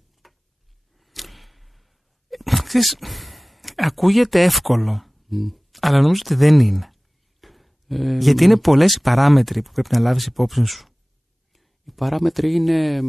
Ξέρεις, ακούγεται εύκολο, αλλά νομίζω ότι δεν είναι. Ε, Γιατί είναι πολλές οι παράμετροι που πρέπει να λάβεις υπόψη σου. Οι παράμετροι είναι.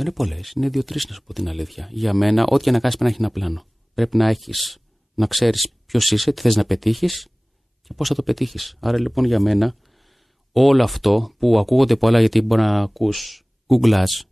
Δεν είναι πολλές. Είναι δύο-τρεις, να σου πω την αλήθεια. Για μένα, ό,τι και να κάνεις πρέπει να έχει ένα πλάνο. Πρέπει να έχεις να ξέρεις ποιος είσαι, τι θες να πετύχεις και πώς θα το πετύχεις. Άρα λοιπόν για μένα, όλο αυτό που ακούγονται πολλά γιατί μπορεί να ακούς Google Ads,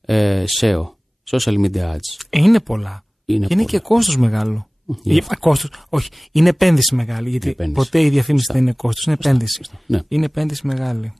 ε, SEO, social media ads. Ε, είναι πολλά. Είναι και είναι πολλά. και κόστος μεγάλο. Γι' Ή, κόστος, όχι, είναι επένδυση μεγάλη. Γιατί επένδυση. ποτέ η διαφήμιση δεν είναι κόστος, είναι επένδυση. Ναι. Είναι επένδυση μεγάλη.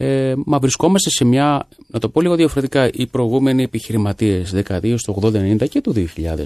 Ε, μα βρισκόμαστε σε μια, να το πω λίγο διαφορετικά, οι προηγούμενοι επιχειρηματίες δεκαετίες του 80-90 και του 2000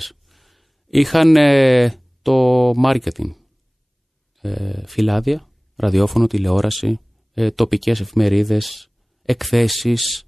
είχαν ε, το marketing, ε, φυλάδια, ραδιόφωνο, τηλεόραση, ε, τοπικές εφημερίδες, εκθέσεις,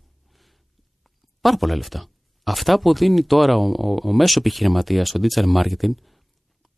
πάρα πολλά λεφτά. Αυτά που δίνει τώρα ο, ο, ο μέσος επιχειρηματίας στο digital marketing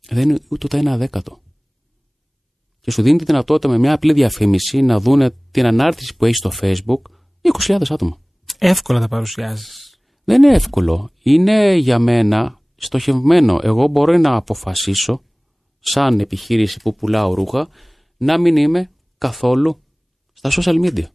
δεν είναι ούτε το ένα δέκατο και σου δίνει τη δυνατότητα με μια απλή διαφήμιση να δούνε την ανάρτηση που έχεις στο Facebook 20.000 άτομα. Εύκολα τα παρουσιάζεις. Δεν είναι εύκολο. Είναι για μένα στοχευμένο. Εγώ μπορώ να αποφασίσω, σαν επιχείρηση που πουλάω ρούχα, να μην είμαι καθόλου στα social media.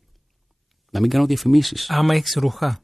Να μην κάνω διαφημίσεις. Άμα έχεις ρούχα.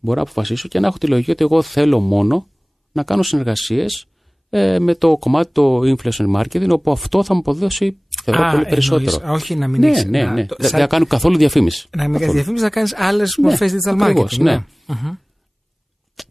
Μπορώ να αποφασίσω και να έχω τη λογική ότι εγώ θέλω μόνο να κάνω συνεργασίες ε, με το κομμάτι το influencer marketing, όπου αυτό θα μου αποδώσει θεωρώ Α, πολύ περισσότερο. εννοείς, όχι να μην ναι, έχεις- ναι, να- ναι. το- Δεν σαν- δεν θα κάνω καθόλου διαφήμιση. Να μην κάνεις Καθόλου. διαφήμιση, να κάνεις άλλες Ναι, μορφές digital ακριβώς, marketing. ναι.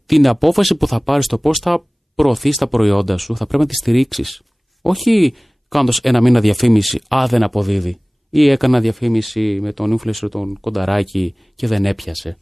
Την απόφαση που θα πάρεις το πώς θα προωθείς τα προϊόντα σου, θα πρέπει να τη στηρίξεις. Όχι κάνοντας ένα μήνα διαφήμιση, α, δεν αποδίδει. Ή έκανα διαφήμιση με τον influencer τον κονταράκι και δεν έπιασε.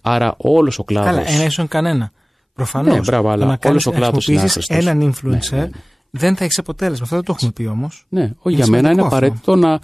Άρα όλος ο κλάδο. Καλά, ένα ίσον κανένα. Προφανώς. Ναι, μπράβο, αλλά όλος ο κλάδος είναι άχρηστος. έναν influencer Ναι, ναι, ναι. Δεν θα έχεις αποτέλεσμα. Αυτό δεν το έχουμε πει όμως. Ναι, όχι Είναι για μένα είναι σημαντικό αυτό. απαραίτητο να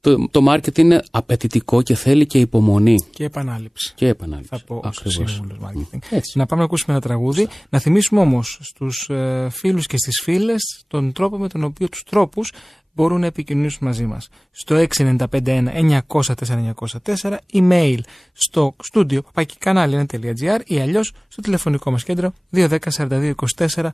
το, το marketing είναι απαιτητικό και θέλει και υπομονή Και επανάληψη. και επανάληψη. Θα πω ως Ακριβώς. σύμβουλος marketing. Έτσι. Να πάμε να ακούσουμε ένα τραγούδι. Να θυμίσουμε όμως στους ε, φίλους και στις φίλες τον τρόπο με τον οποίο τους τρόπους μπορούν να επικοινωνήσουν μαζί μας. Στο 6951-904-904, email στο studio παπακικανάλι1.gr ή αλλιώς στο τηλεφωνικό μας κέντρο 210 42 24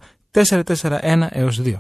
441 έως 2.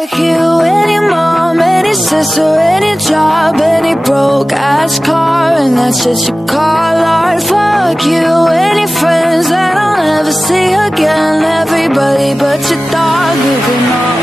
Fuck you, any mom, any sister, any job, any broke ass car, and that's shit you call art. Fuck you, any friends that I'll never see again. Everybody but your dog, you can all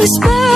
whisper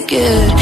take it.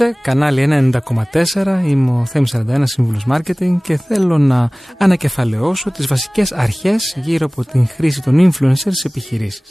Ακούτε κανάλι 90,4, είμαι ο Θέμης 41, σύμβουλος marketing και θέλω να ανακεφαλαιώσω τις βασικές αρχές γύρω από την χρήση των influencers σε επιχειρήσεις.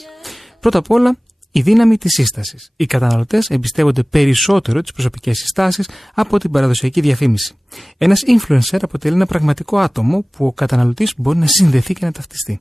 Πρώτα απ' όλα, η δύναμη της σύστασης. Οι καταναλωτές εμπιστεύονται περισσότερο τις προσωπικές συστάσεις από την παραδοσιακή διαφήμιση. Ένας influencer αποτελεί ένα πραγματικό άτομο που ο καταναλωτής μπορεί να συνδεθεί και να ταυτιστεί.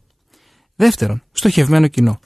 Δεύτερον, στοχευμένο κοινό.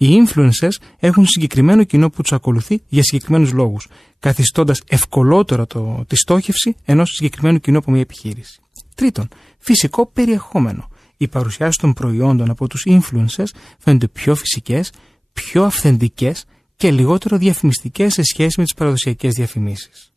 Οι influencers έχουν συγκεκριμένο κοινό που τους ακολουθεί για συγκεκριμένους λόγους, καθιστώντας ευκολότερο το, τη στόχευση ενός συγκεκριμένου κοινού από μια επιχείρηση. Τρίτον, φυσικό περιεχόμενο. Οι παρουσιάσεις των προϊόντων από τους influencers φαίνονται πιο φυσικές, πιο αυθεντικές και λιγότερο διαφημιστικές σε σχέση με τις παραδοσιακές διαφημίσεις.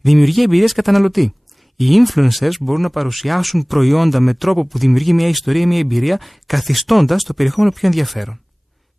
Δημιουργία εμπειρία καταναλωτή. Οι influencers μπορούν να παρουσιάσουν προϊόντα με τρόπο που δημιουργεί μια ιστορία ή μια εμπειρία, καθιστώντας το περιεχόμενο πιο ενδιαφέρον.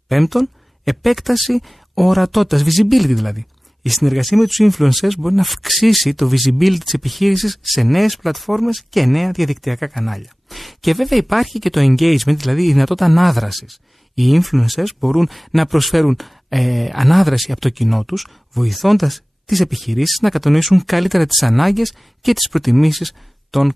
Πέμπτον, επέκταση ορατότητας, visibility δηλαδή. Η συνεργασία με τους influencers μπορεί να αυξήσει το visibility της επιχείρησης σε νέες πλατφόρμες και νέα διαδικτυακά κανάλια. Και βέβαια υπάρχει και το engagement, δηλαδή η δυνατότητα ανάδρασης. Οι influencers μπορούν να προσφέρουν ε, ανάδραση από το κοινό τους, βοηθώντας τις επιχειρήσεις να κατανοήσουν καλύτερα τις ανάγκες και τις προτιμήσεις των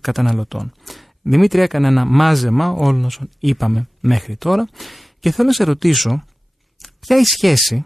καταναλωτών. Δημήτρη έκανε ένα μάζεμα όλων όσων είπαμε μέχρι τώρα και θέλω να σε ρωτήσω ποια η σχέση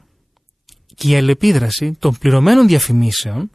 και η αλληλεπίδραση των πληρωμένων διαφημίσεων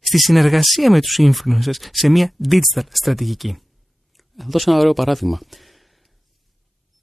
στη συνεργασία με τους influencers σε μια digital στρατηγική; Θα δώσω ένα ωραίο παράδειγμα.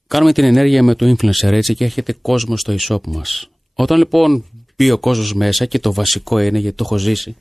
Κάνουμε την ενέργεια με το influencer έτσι και έρχεται κόσμος στο e-shop μας. Όταν λοιπόν μπει ο κόσμος μέσα και το βασικό είναι γιατί το έχω ζήσει,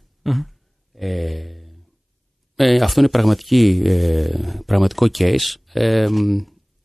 ε, ε, αυτό είναι πραγματική, ε, πραγματικό case.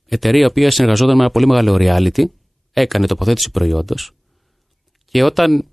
Ε, εταιρεία η οποία συνεργαζόταν με ένα πολύ μεγάλο reality, έκανε τοποθέτηση προϊόντος και όταν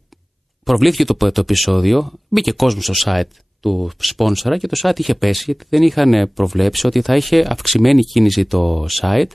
προβλήθηκε το, το επεισόδιο, μπήκε κόσμος στο site του σπόνσορα και το site είχε πέσει γιατί δεν είχαν προβλέψει ότι θα είχε αυξημένη κίνηση το site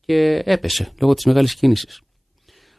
και έπεσε λόγω της μεγάλης κίνησης.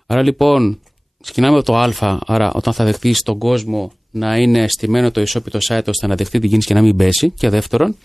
Άρα λοιπόν ξεκινάμε από το α, άρα όταν θα δεχτείς τον κόσμο να είναι στημένο το ισόπιτο site ώστε να δεχτεί την κίνηση και να μην πέσει και δεύτερον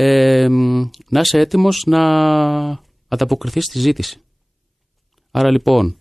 ε, να είσαι έτοιμος να ανταποκριθείς στη ζήτηση. Άρα λοιπόν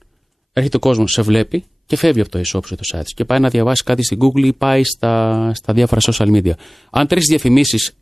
έρχεται ο κόσμος, σε βλέπει και φεύγει από το ισόπιτο site και πάει να διαβάσει κάτι στην Google ή πάει στα, στα διάφορα social media. Αν τρεις διαφημίσεις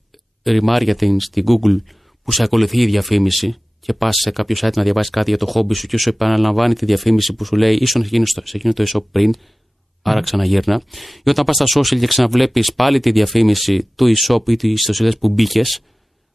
ρημάρια στην Google που σε ακολουθεί η διαφήμιση και πας σε κάποιο site να διαβάσεις κάτι για το χόμπι σου και σου επαναλαμβάνει τη διαφήμιση που σου λέει ίσως σε εκείνο το e-shop πριν, άρα ξαναγύρνα. Ή όταν πας στα social και ξαναβλέπεις πάλι τη διαφήμιση του e-shop ή τη ιστοσελίδα που μπήκες.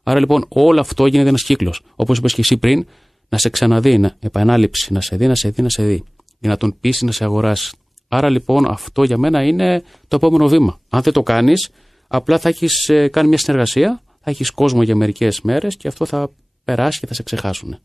Άρα λοιπόν όλο αυτό γίνεται ένας κύκλος. Όπως είπες και εσύ πριν, να σε ξαναδεί, να επανάληψη, να σε δει, να σε δει, να σε δει. Για να τον πείσει να σε αγοράσει. Άρα λοιπόν αυτό για μένα είναι το επόμενο βήμα. Αν δεν το κάνεις, απλά θα έχεις ε, κάνει μια συνεργασία, θα έχεις κόσμο για μερικές μέρες και αυτό θα περάσει και θα σε ξεχάσουν.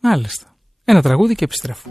Μάλιστα. Ένα τραγούδι και επιστρέφω.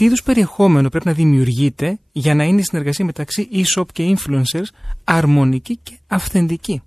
Τι είδους περιεχόμενο πρέπει να δημιουργείται για να είναι η συνεργασία μεταξύ e-shop και influencers αρμονική και αυθεντική;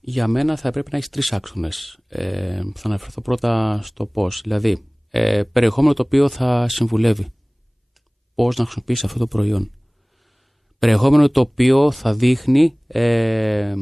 Για μένα θα πρέπει να έχεις τρεις άξονες. Ε, θα αναφερθώ πρώτα στο πώς. Δηλαδή, ε, περιεχόμενο το οποίο θα συμβουλεύει πώς να χρησιμοποιήσεις αυτό το προϊόν. Περιεχόμενο το οποίο θα δείχνει, ε,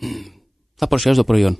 θα παρουσιάζει το προϊόν.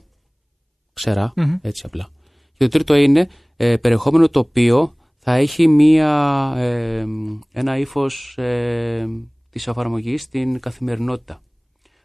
Ξερά, Μμμ. έτσι απλά. Και το τρίτο είναι ε, περιεχόμενο το οποίο θα έχει μία, ε, ένα ύφος ε, της εφαρμογής στην καθημερινότητα.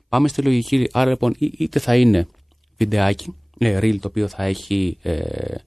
Πάμε στη λογική. Άρα λοιπόν ή- είτε θα είναι βιντεάκι, ε, reel το οποίο θα έχει ε, ε,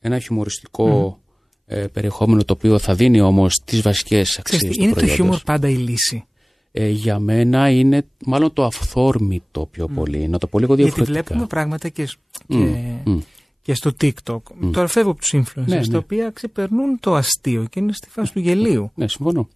ένα χιουμοριστικό ε, περιεχόμενο το οποίο θα δίνει όμως τις βασικές αξίες Ξέρεις, τι, του είναι το προϊόντος. χιούμορ πάντα η λύση; Ε, για μένα είναι μάλλον το αυθόρμητο πιο πολύ. Να το πω λίγο Γιατί διαφορετικά. βλέπουμε πράγματα και, σ- Μμ, και, μμ. Και στο TikTok. Τώρα φεύγω από τους influencers, Ναι, ναι. τα οποία ξεπερνούν το αστείο και είναι στη φάση του γελίου. Ναι, συμφωνώ.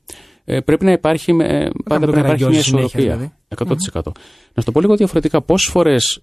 Ε, πρέπει να υπάρχει, με- ε, πάντα το πρέπει να υπάρχει μια καραγκιόζεις συνέχεια, ισορροπία. δηλαδή. 100%. Να σου το πω λίγο διαφορετικά. Πόσες φορές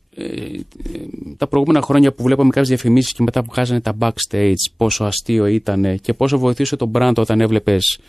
τα προηγούμενα χρόνια που βλέπαμε κάποιες διαφημίσεις και μετά που βγάζανε τα backstage, πόσο αστείο ήταν και πόσο βοηθούσε τον brand όταν έβλεπες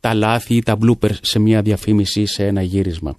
τα λάθη ή τα bloopers σε μια διαφήμιση ή σε ένα γύρισμα.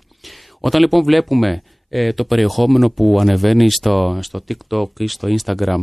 Όταν λοιπόν βλέπουμε ε, το περιεχόμενο που ανεβαίνει στο, στο TikTok ή στο Instagram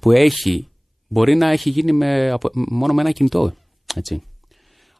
που έχει, μπορεί να έχει γίνει με, από- μόνο με ένα κινητό. Έτσι.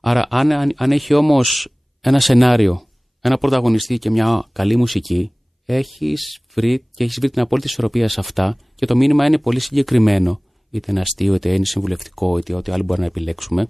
Άρα αν, αν, αν έχει όμως ένα σενάριο, ένα πρωταγωνιστή και μια καλή μουσική, έχεις βρει και έχεις βρει την απόλυτη ισορροπία σε αυτά και το μήνυμα είναι πολύ συγκεκριμένο, είτε είναι αστείο, είτε είναι συμβουλευτικό, είτε ό,τι άλλο μπορεί να επιλέξουμε,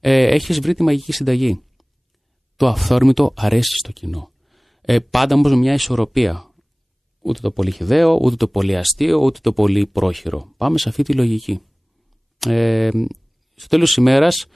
ε, έχεις βρει τη μαγική συνταγή. Το αυθόρμητο αρέσει στο κοινό. Ε, πάντα όμως με μια ισορροπία. Ούτε το πολύ χιδαίο, ούτε το πολύ αστείο, ούτε το πολύ πρόχειρο. Πάμε σε αυτή τη λογική. Ε, στο τέλος της ημέρας,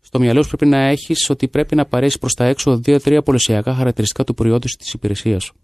στο μυαλό σου πρέπει να έχεις ότι πρέπει να παρέσεις προς τα έξω δύο-τρία πολυσιακά χαρακτηριστικά του προϊόντος ή της υπηρεσίας σου.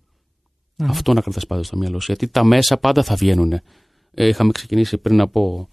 Αυτό να κρατάς πάντα στο μυαλό σου. Γιατί τα μέσα πάντα θα βγαίνουν. Ε, είχαμε ξεκινήσει πριν από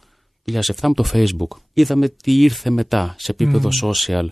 2007 με το Facebook. Είδαμε τι ήρθε μετά σε επίπεδο social.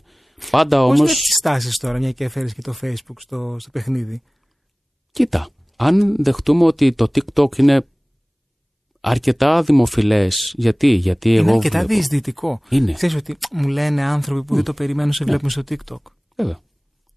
Πάντα Πώς όμω. είναι τις στάσεις τώρα, μια και έφερε και το Facebook στο, στο παιχνίδι; Κοίτα, αν δεχτούμε ότι το TikTok είναι αρκετά δημοφιλές, γιατί, γιατί είναι εγώ αρκετά βλέπω. διεισδυτικό. Είναι. Ξέρεις ότι μου λένε άνθρωποι που δεν το περιμένουν σε βλέπουν στο TikTok. Βέβαια.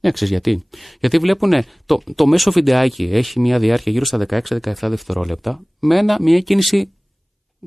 Ναι, ξέρεις γιατί. Γιατί βλέπουν το, το μέσο βιντεάκι έχει μια διάρκεια γύρω στα 16-17 δευτερόλεπτα με ένα, μια κίνηση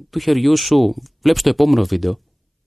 του χεριού σου. Βλέπεις το επόμενο βίντεο.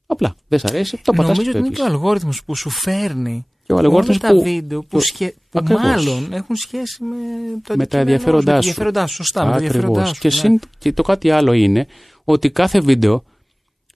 Απλά δεν σ' αρέσει, το πατάς Νομίζω και ότι το είναι και ο έκλεισες. αλγόριθμος που σου φέρνει Και ο αλγόριθμος όλα τα που- βίντεο που, που- σχε... που Ακριβώς. μάλλον έχουν σχέση με, το με τα αντικείμενό σου, ενδιαφέροντάς με τα σου. ενδιαφέροντάς σου. Σωστά, με τα Ακριβώς. ενδιαφέροντάς σου. Και, ναι. συν- και το κάτι άλλο είναι ότι κάθε βίντεο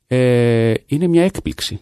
ε, είναι μια έκπληξη.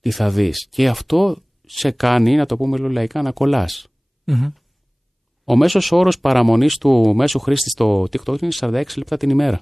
Τι θα δεις. Και αυτό σε κάνει, να το πούμε λίγο λαϊκά, να κολλάς. Μμμ. Ο μέσος όρος παραμονής του μέσου χρήστη στο TikTok είναι 46 λεπτά την ημέρα.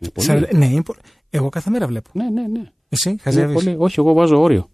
Είναι πολύ. Σαράντα- Ναι, είναι πο- εγώ κάθε μέρα βλέπω. Ναι, ναι, ναι. Εσύ, Είναι χαζεύεις. πολύ. Όχι, εγώ βάζω όριο.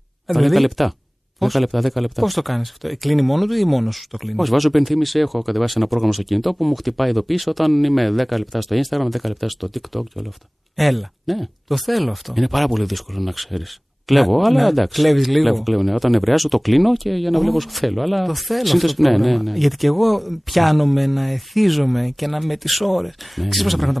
Τα 10 Δηλαδή, λεπτά. πώς; 10 λεπτά, 10 λεπτά. Πώς το κάνεις αυτό, Ε, κλείνει μόνο του ή μόνος σου το κλείνει; Όχι, βάζω υπενθύμηση. Έχω κατεβάσει ένα πρόγραμμα στο κινητό που μου χτυπάει ειδοποίηση όταν είμαι 10 λεπτά στο Instagram, 10 λεπτά στο TikTok και όλα αυτά. Έλα, Ναι, το θέλω αυτό. είναι πάρα πολύ δύσκολο να ξέρεις. Κλέβω, Ναι, αλλά ναι, εντάξει. κλέβεις λίγο. Κλέβω, κλέβω, ναι. Όταν νευριάζω, το κλείνω και για να Ω, βλέπω όσο θέλω. Αλλά Το θέλω συνήθως- αυτό το ναι, ναι, πρόγραμμα. ναι. Γιατί και εγώ πιάνομαι να εθίζομαι και να με τις ώρες. Ναι, Ξέρεις ναι, πόσα ναι. πράγματα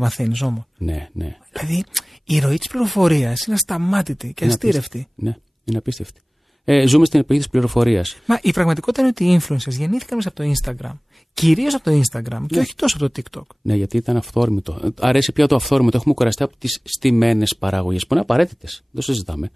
μαθαίνεις όμως; Ναι, ναι. Δηλαδή, η ροή της πληροφορίας είναι ασταμάτητη και Είναι αστήρευτη. Ναι, είναι απίστευτη. Ε, ζούμε στην εποχή της πληροφορίας. Μα η πραγματικότητα είναι ότι οι influencers γεννήθηκαν μέσα από το Instagram. Κυρίως από το Instagram και Ναι. όχι τόσο από το TikTok. Ναι, γιατί ήταν αυθόρμητο. Ε, Αρέσει πια το αυθόρμητο. Έχουμε κουραστεί από τις στημένε παραγωγές που είναι απαραίτητες. Δεν το συζητάμε.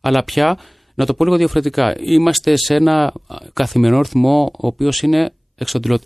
Αλλά πια, να το πω λίγο διαφορετικά, είμαστε σε ένα α, καθημερινό ρυθμό ο οποίος είναι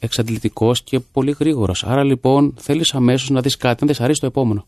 εξαντλητικός και πολύ γρήγορος. Άρα λοιπόν θέλεις αμέσως να δεις κάτι, αν δεν σε αρέσει το επόμενο.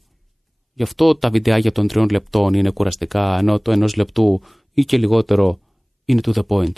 Γι' αυτό τα βιντεάκια των τριών λεπτών είναι κουραστικά, ενώ το ενός λεπτού ή και λιγότερο είναι to the point.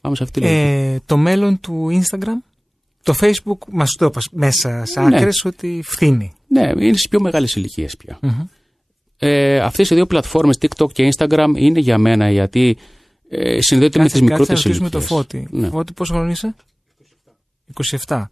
Πάμε σε αυτή τη λογική. Ε, το μέλλον του Instagram. Το Facebook μας το είπα μέσα σε Ναι. άκρες ότι φθήνει. Ναι, είναι στις πιο μεγάλες ηλικίες πια. Ε, Αυτές οι δύο πλατφόρμες, TikTok και Instagram, είναι για μένα γιατί ε, συνδέονται με Κάτσε- τις κάτσε μικρότερες να ρωτήσουμε ηλικίες. το Φώτη. Ναι. Φώτη, πόσο χρόνο είσαι; 27.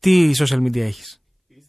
Τι social media έχεις;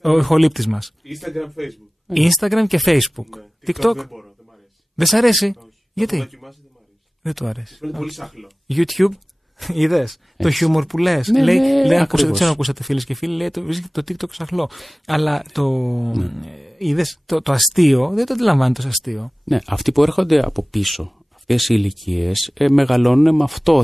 Ο ηχολήπτης μας. Instagram, Facebook. Instagram και Facebook. Ναι. TikTok. δεν μπορώ, δεν μ' αρέσει. Δεν σ' αρέσει; Όχι. Γιατί; Το έχω δοκιμάσει, δεν μ' αρέσει. Δεν του αρέσει. Φαίνεται πολύ σάχλο. YouTube. Είδες το Έτσι. χιούμορ που λες. Ναι, λέει, ναι, λέει, ακούσατε, ακριβώς. δεν ξέρω αν ακούσατε φίλες και φίλοι, λέει το, βρίσκεται το TikTok ξαχλό. Αλλά το, Ναι. ε, είδες, το, το αστείο δεν το αντιλαμβάνεται ως αστείο. Ναι, αυτοί που έρχονται από πίσω, αυτές οι ηλικίες, ε, μεγαλώνουν με αυτό.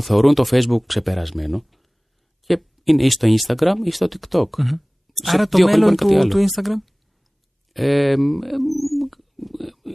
Θεωρούν το Facebook ξεπερασμένο και είναι ή στο Instagram ή στο TikTok. Σε Άρα το δύο χρόνια μέλλον κάτι του, άλλο. του Instagram; Ε, ε,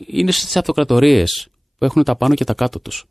είναι στις αυτοκρατορίες που έχουν τα πάνω και τα κάτω τους.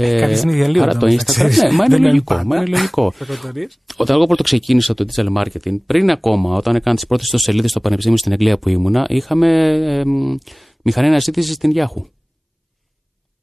Ε, Κάποια στιγμή διαλύονται άρα το όμως, να Instagram, ξέρεις. ναι, μα είναι Δεν μένει λογικό. πάντα. Μα είναι λογικό. Αυτοκρατορίες. Όταν εγώ πρώτο ξεκίνησα το digital marketing, πριν ακόμα, όταν έκανα τις πρώτες ιστοσελίδες στο Πανεπιστήμιο στην Αγγλία που ήμουνα, είχαμε ε, μ, μηχανή αναζήτηση στην Yahoo.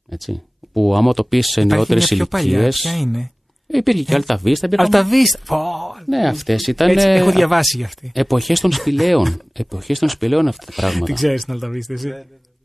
Έτσι. Που άμα το πεις σε Υπάρχει νεότερες μια πιο παλιά. ηλικίε. Ποια είναι; Υπήρχε και Alta Vista. υπήρχαν- Αλταβίστα. Πω, Ναι, αυτές ήταν. Έτσι, έχω διαβάσει για αυτή. Εποχές των σπηλαίων. Εποχές των σπηλαίων αυτά τα πράγματα. Την ξέρεις την Αλταβίστα, εσύ.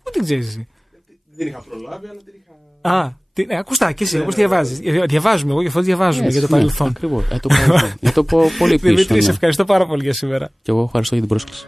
Πού την ξέρεις εσύ; Δεν είχα προλάβει, αλλά την είχα. Α, τι, ναι, ακουστά και εσύ, όπως διαβάζεις. Διαβάζουμε, εγώ γι' αυτό διαβάζουμε Έτσι, για το ναι, παρελθόν. ακριβώς. Ε, το παρελθόν. Για το πω πολύ πίσω. Δημήτρη, σε ναι. ευχαριστώ πάρα πολύ για σήμερα. Και εγώ ευχαριστώ για την πρόσκληση.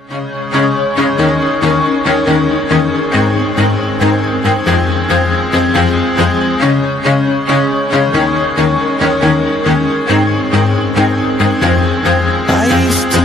I used to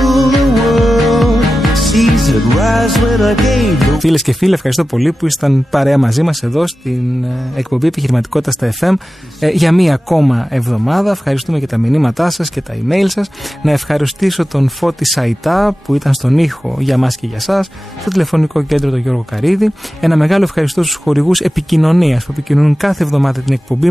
rule the world. Seas would rise when I gave the Φίλες και φίλοι, ευχαριστώ πολύ που ήσταν παρέα μαζί μας εδώ στην ε, εκπομπή Επιχειρηματικότητας στα FM ε, για μία ακόμα εβδομάδα. Ευχαριστούμε για τα μηνύματά σας και τα email σας. Να ευχαριστήσω τον Φώτη Σαϊτά που ήταν στον ήχο για μας και για εσά, στο τηλεφωνικό κέντρο τον Γιώργο Καρίδη. Ένα μεγάλο ευχαριστώ στους χορηγούς επικοινωνίας που επικοινωνούν κάθε εβδομάδα την εκπομπή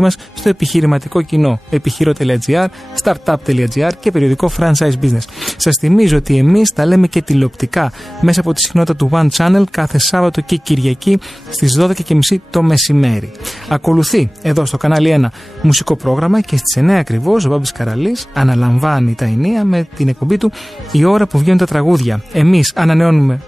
μας στο επιχειρηματικό κοινό επιχείρω.gr, startup.gr και περιοδικό franchise business. Σας θυμίζω ότι εμείς τα λέμε και τηλεοπτικά μέσα από τη συχνότητα του One Channel κάθε Σάββατο και Κυριακή στις 12.30 το μεσημέρι. Ακολουθεί εδώ στο κανάλι 1 μουσικό πρόγραμμα και στις 9 ακριβώς ο Μπάμπης Καραλής αναλαμβάνει τα ενία με την εκπομπή του η ώρα που βγαίνουν τα τραγούδια. Εμείς ανανεώνουμε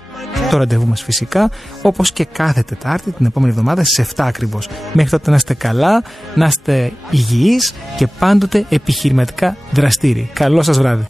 το ραντεβού μας φυσικά, όπως και κάθε Τετάρτη την επόμενη εβδομάδα στις 7 ακριβώς. Μέχρι τότε να είστε καλά, να είστε υγιείς και πάντοτε επιχειρηματικά δραστήριοι. Καλό σας βράδυ.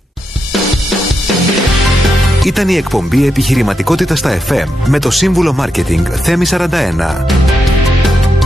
Ήταν η εκπομπή Επιχειρηματικότητα στα FM με το σύμβουλο Μάρκετινγκ Θέμη 41.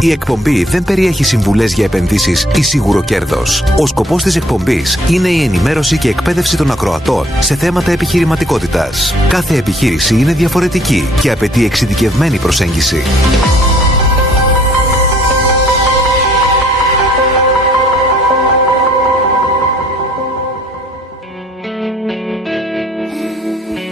Η εκπομπή δεν περιέχει συμβουλές για επενδύσεις ή σίγουρο κέρδος. Ο σκοπός της εκπομπής είναι η ενημέρωση και εκπαίδευση των ακροατών σε θέματα επιχειρηματικότητας. Κάθε επιχείρηση είναι διαφορετική και απαιτεί εξειδικευμένη προσέγγιση.